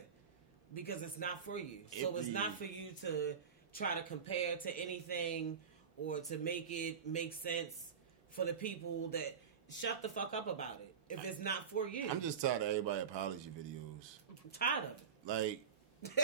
Because it's not for you. So it's be- not for you to try to compare to anything or to make it make sense for the people that shut the fuck up about it. If it's not for you. I'm just tired of everybody apology videos. I'm tired of it. Like,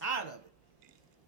tired of it.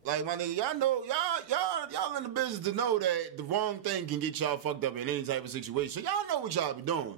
Like my nigga, y'all know y'all y'all y'all in the business to know that the wrong thing can get y'all fucked up in any type of situation. Y'all know what y'all be doing.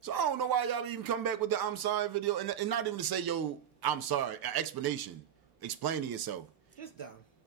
So I don't know why y'all even come back with the I'm sorry video and, and not even to say yo I'm sorry explanation, explaining yourself.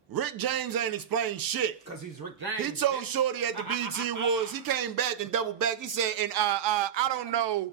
Rick James ain't explained shit. Because he's Rick James. He told Shorty at the BET Awards, he came back and doubled back. He said, and uh, uh, I don't know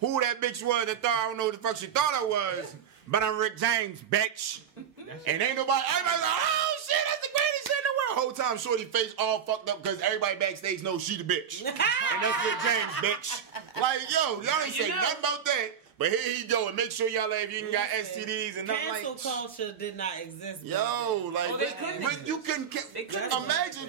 who that bitch was that thought I don't know who the fuck she thought I was, but I'm Rick James, bitch. And ain't nobody, everybody's like, oh shit, that's the greatest shit in the world. Whole time Shorty face all fucked up because everybody backstage knows she the bitch. and that's Rick James, bitch. Like, yo, y'all ain't You say know- nothing about that. But here he go and make sure y'all have you ain't got Listen, STDs and nothing like Cancel culture did not exist. Yo, like Oh, they Rick- couldn't Rick- exist. you couldn't. They couldn't imagine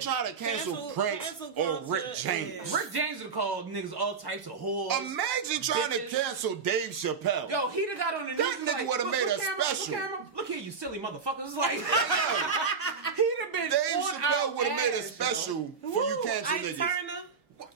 trying to cancel, Cancel- Prince cancel or Rick James. is- Rick James would call niggas all types of whores. Imagine trying to cancel Dave Chappelle. Yo, he'd have got on the news. That nigga like, would've made look a camera, special. Look, camera, look here, you silly motherfuckers. Like, he'd have been. Dave on Chappelle would have made a special yo. for you Woo, cancel niggas. Turner.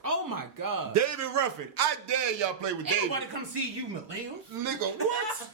Oh my god. David Ruffin, I dare y'all play with Ain't David. nobody come see you, millennials. Nigga, what?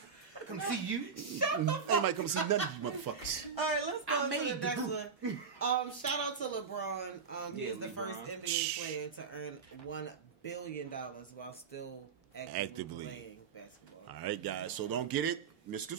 Come see you. Shut the fuck Anybody come see none of you motherfuckers. All right, let's I go to the the next group. one. Um, shout out to LeBron. Um, he Yeah, is the first NBA player to earn one billion dollars while still actively, Actively. playing basketball. All right, guys. So don't get it, Mr.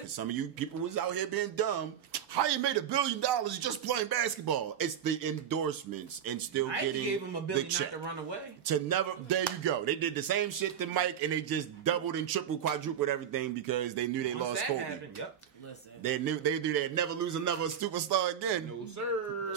Screwed, because some of you people was out here being dumb. How you made a billion dollars just playing basketball? It's the endorsements and still I getting gave him a the billion not check. to run away. to never. There you go. They did the same shit to Mike, and they just doubled and tripled, quadrupled everything because they knew they Once lost that Kobe. happened, yep. Listen, They knew they knew they'd never lose another superstar again. No sir.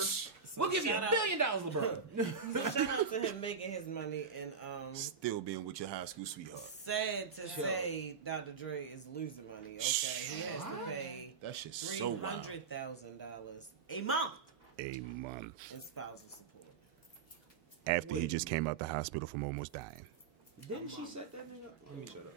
So We'll give you a out- billion dollars, LeBron. So shout out to him making his money and um. Still being with your high school sweetheart. Sad to say, Dr. Dre is losing money. Okay, he has to pay That shit's three so wild. hundred thousand dollars a month A month in spousal support. after he just came out the hospital from almost dying. Didn't she set that nigga up? Let me shut up.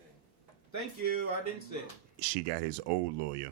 Thank you. I didn't say. She got his old lawyer.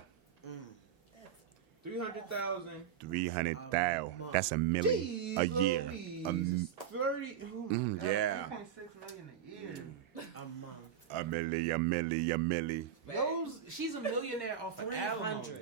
Three hundred thousand. Three hundred thousand. That's a million Jeez, a year. A m- Thirty. Mm, yeah. Three point six million a year. a month. A milli, a milli, a milli. Those, she's a millionaire off 300.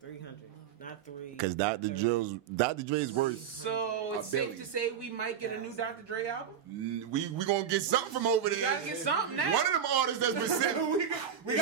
300 not three. Because Dr. Dre's Dr. Dre's worth. So A it's safe billion. to say we might get a new Dr. Dre album. We we gonna get something from over there. We gotta get something now. One of them artists that's been sitting.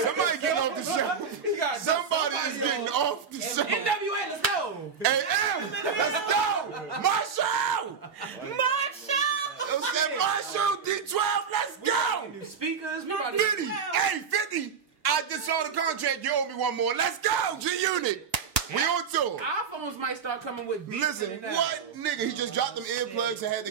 somebody getting off the show. We Somebody is getting off the show. NWA, let's go. Hey, M, let's go! Marshall! Marshall. Yo, said Marshall, D12, let's go! New speakers. We about to 50, hey, 50! I just saw the contract, you owe me one more. Let's go, G Unit! We on tour. iPhones might start coming with beats Listen, in it now. what? Nigga, he just dropped them earplugs and had the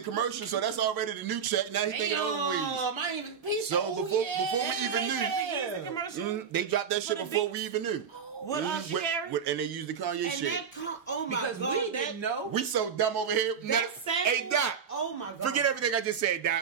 commercial, so that's already the new check. Now he thinking over weed. Damn, I ain't even peeped. So Oh, before yeah. before we even knew, The mm, they dropped that shit before beat? we even knew. What Mm, else, with- with- and they used the Kanye And shit. that con- oh my because god, we that, didn't know. We so dumb over here. that Now- same. hey Doc, Oh my god. forget everything I just said, Doc.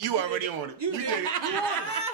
You already on it. You, You did it.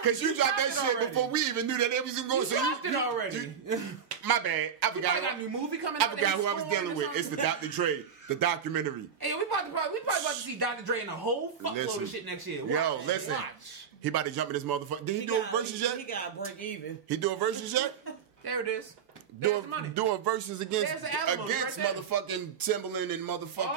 Cause you dropped that shit already. before we even knew that it was even going. You so dropped you, it already. you- my bad. I forgot. probably got a new movie coming I forgot who I was dealing with. It's the. Dr. Dre, the documentary. Hey, we about to probably we probably about to see Dr. Dre in a whole fuckload of shit next year. Yo, Watch. listen. Watch. He about to jump in this motherfucker. Did he, He do a got- versus he, yet? He got break even. He do a versus yet? There it is. Do There's the money. a, do a versus against There's the alimony against right motherfucking Timbaland and motherfucking.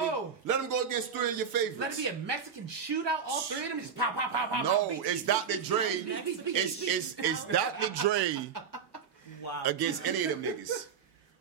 Oh. Let him go against three of your favorites. Let it be a Mexican shootout. All three of them just pop, pop, pop, pop. no, pop, it's Dr. Dre. It's it's it's Dr. Dre Wow. against any of them niggas.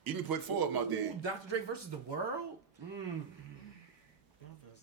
You can put four of them out there. Ooh, Dr. Dre versus the world. Mm.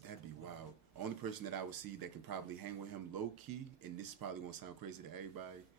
That'd be wild. Only person that I would see that can probably hang with him low key, and this is probably gonna sound crazy to everybody, is Just Blaze.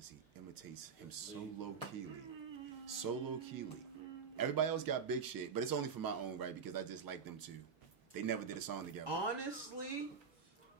Because he imitates him so low keyly. So low keyly. Everybody else got big shit, but it's only for my own right because I just like them too. They never did a song together. Honestly,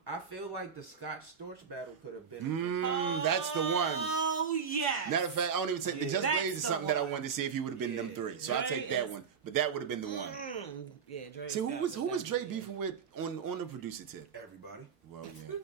I feel like the Scott Storch battle could have been. Mmm, that's the one. Oh yes. Matter of fact, I don't even take the Just Blaze is the something that I wanted to see if he would have been them three. So I take that is- one. But that would have been the one. Mm, yeah, Dre. See, who was who the was Dre beefing with on on the producer tip? Everybody. Well, yeah.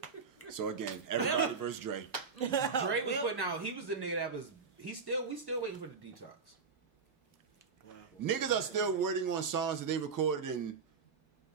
So again, everybody versus Dre. Dre was Well, putting out. He was the nigga that was. He still. We still waiting for the detox. Niggas are still working on songs that they recorded in.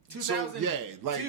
So 2002. yeah, like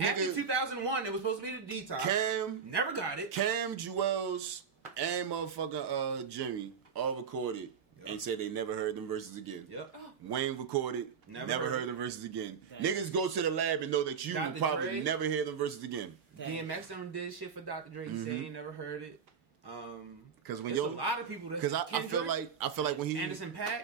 After nigga, 2001, it was supposed to be the detox. Cam, Never got it. Cam, Juelz, and motherfucker uh, Jimmy all recorded and said they never heard them verses again. Yep. Wayne recorded, Never never, heard heard them verses again. Damn. Niggas go to the lab and know that you will probably Dre. never hear them verses again. Damn. DMX done did shit for Dr. Dre. He said he never heard it. Um, Because when there's yo, a lot of people that because I, I feel like I feel like when he, Anderson .Paak,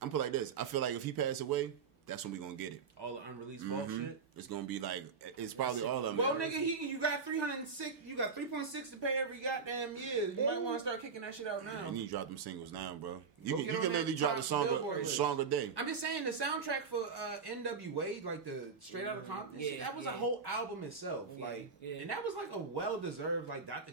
I'm put like this. I feel like if he passed away, that's when we gonna get it. all the unreleased vault Mhm. shit. It's gonna be like it's probably all of them. Well, nigga, he you got three hundred and six. You got three point six to pay every goddamn year. You might want to start kicking that shit out now. You need to drop them singles now, bro. You Go can you can literally drop a song a song a day. I'm just saying the soundtrack for uh, NWA, like the Straight Outta Compton, shit, Yeah, that was yeah. a whole album itself. Yeah, like, yeah. and that was like a well deserved like Dr.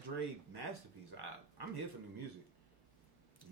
Dre masterpiece. I, I'm here for new music.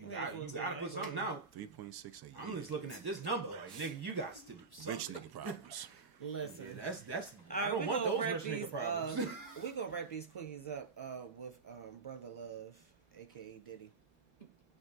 You Yeah, got for you some, gotta put something out. Three point six a year. I'm just looking at this number like nigga, you got to do Rich something. nigga problems. Listen. Yeah, that's that's. All I don't want gonna those wrap rich these, nigga problems. Uh, we gonna wrap these quickies up uh, with um, Brother Love, aka Diddy.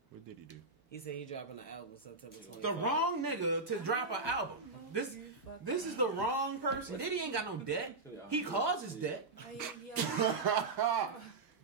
What did he do? He said he dropping the album September 25th. the wrong nigga to drop an album. This this is the wrong person. Diddy ain't got no debt. He causes debt.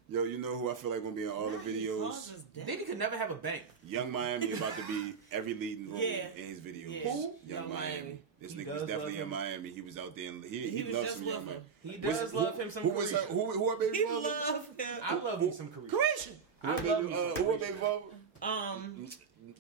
Yo, you know who I feel like gonna be in all the videos? Causes death. Diddy could never have a bank. Yung Miami about to be every leading role Yeah. in his videos. Yeah. Who? Young, Yung Miami. Miami. This He nigga does was definitely in him. Miami. He was out there. And he He he, was loves just some Young her. Miami. He What's- does who- love him some Who was Caresha. who? Who? Our baby He father? love him. I love me some Caresha. Caresha. I Who love baby- me uh, some Who? Our Caresha. baby father? Um,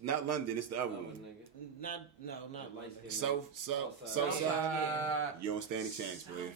Not London. It's the other Other one. Nigga. not no, not Light skin. South, South, Southside. South side. You don't stand a chance, player.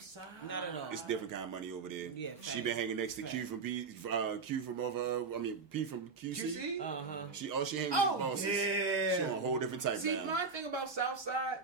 Not at all. It's different kind of money over there. Yeah, she been hanging next to Q from P, uh, Q from over. I mean P from QC. QC? Uh huh. She all she hang Oh, with bosses. yeah. She on a whole different type See, now. my thing about Southside,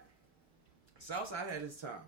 Southside had its time.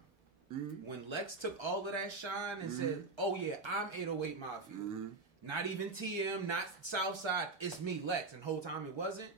Mhm. When Lex took all of that shine and Mhm. said, "Oh yeah, I'm 808 Mafia," Mhm. not even TM, not Southside, it's me, Lex. And whole time it wasn't.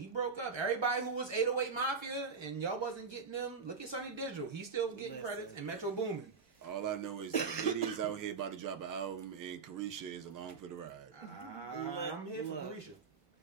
When he broke up, everybody who was 808 Mafia and y'all wasn't getting them. Look at Sonny Digital, he's still getting Listen. credits, and Metro Boomin. All I know is that Diddy is out here about to drop an album, and Caresha is along for the ride. I'm here for Look. Caresha.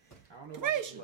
I don't know about Caresha.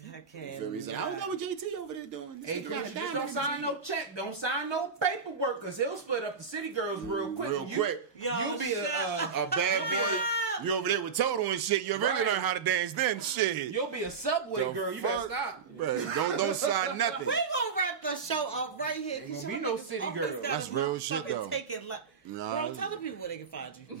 I can't. feel me? He's like, I don't know what JT over there doing. This Hey, nigga got a Caresha, just diamond don't in sign his no check. Don't sign no paperwork, cause he'll split up the city girls real quick. Real You- quick. Yo, You'll be a shut uh, A bad boy. You over there with Total and shit. You really Right. learn how to dance then. Shit. you'll be a subway The girl. You better stop. Bruh, don't don't sign nothing. We gonna wrap the show up right here. Ain't 'cause gonna be no city girl. That's real shit, though. Take it li- Nah, Bro, tell the people where they can find you.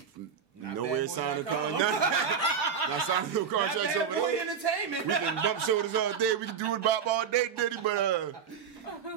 Not nowhere Bad Boy signing dot contracts. Not signing no contracts bad over boy there. entertainment. We can bump shoulders all day. We can do it about all day, Diddy, but uh,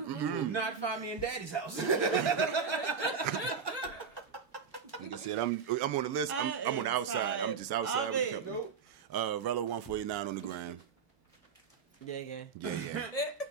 Not find me in daddy's house. nigga said I'm I'm on the list. I'm, I I'm on the outside. I'm just outside with the company. Uh, Rello 149 on the gram. Yeah, yeah. Yeah, yeah.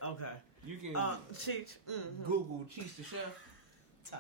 Okay. You can Uh, Cheech. Mm-hmm. Google Cheese the Chef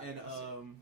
and um,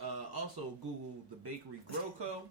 uh, also Google the Bakery Grow Co.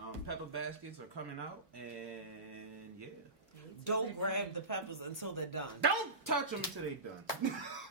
Um, pepper baskets are coming out, and yeah, Don't grab the peppers until they're done. don't touch them until they're done.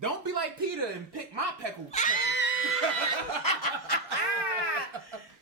don't be like Peter and pick my peckle.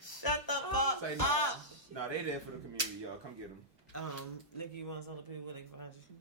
Shut the fuck Say no. up. No, they there for the community, y'all. Come get them. Um, Nikki, you want to tell the people where they can find you?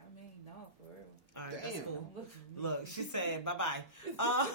I mean, no, for real. All right, that's Damn. cool. Look for me. Look, she said bye bye. Uh,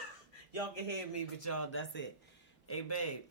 y'all can hear me, but y'all, that's it. Hey, babe,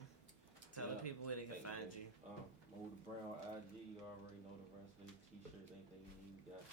tell the people where they can Hey, find man. you. Um, Moda Brown IG, you already know the rest of the t-shirts, anything you need, you got.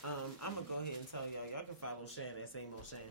Um, I'm gonna go ahead and tell y'all. Y'all can follow Shan at same old Shan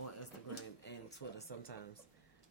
on Instagram and Twitter sometimes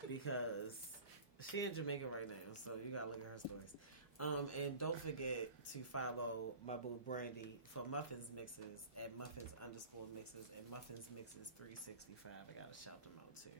because she in Jamaica right now, so you gotta look at her stories. Um, and don't forget to follow my boo Brandy for Muffins Mixes at Muffins underscore Mixes and Muffins Mixes three sixty five. I gotta shout them out too.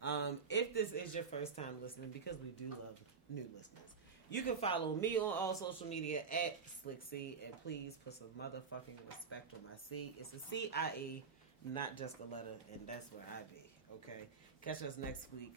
Um, if this is your first time listening, because we do love new listeners, you can follow me on all social media at Slick C, and please put some motherfucking respect on my C. It's a C I E, not just a letter, and that's where I be. Okay, catch us next week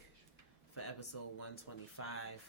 for episode one twenty five.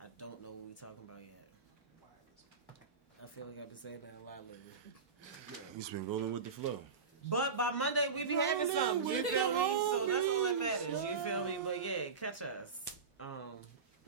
I don't know what we're talking about yet. I feel like I've been saying that a lot lately. He's been rolling with the flow. But by Monday we be having Rolling something. You with feel me? So that's all that matters. You feel me? But yeah, catch us um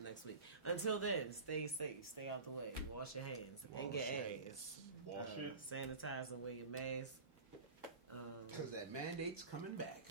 next week. Until then, stay safe, stay out the way, wash your hands, and get your ass. Wash Uh, it. Sanitize and wear your mask. Um, Cause that mandate's coming back.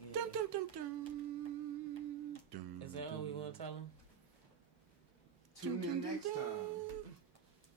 yeah. Dum, dum, dum, dum. Dum. Is that all we want to tell them? Tune in next time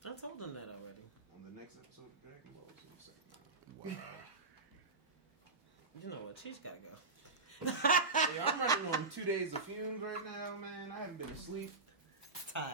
I told them that already. on the next episode of Dragon Ball Second. Wow. You know what? Cheech gotta go. Yeah, I'm running on two days of fumes right now, man. I haven't been asleep. Tired.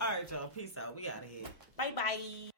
All right, y'all. Peace out. We out of here. Bye bye.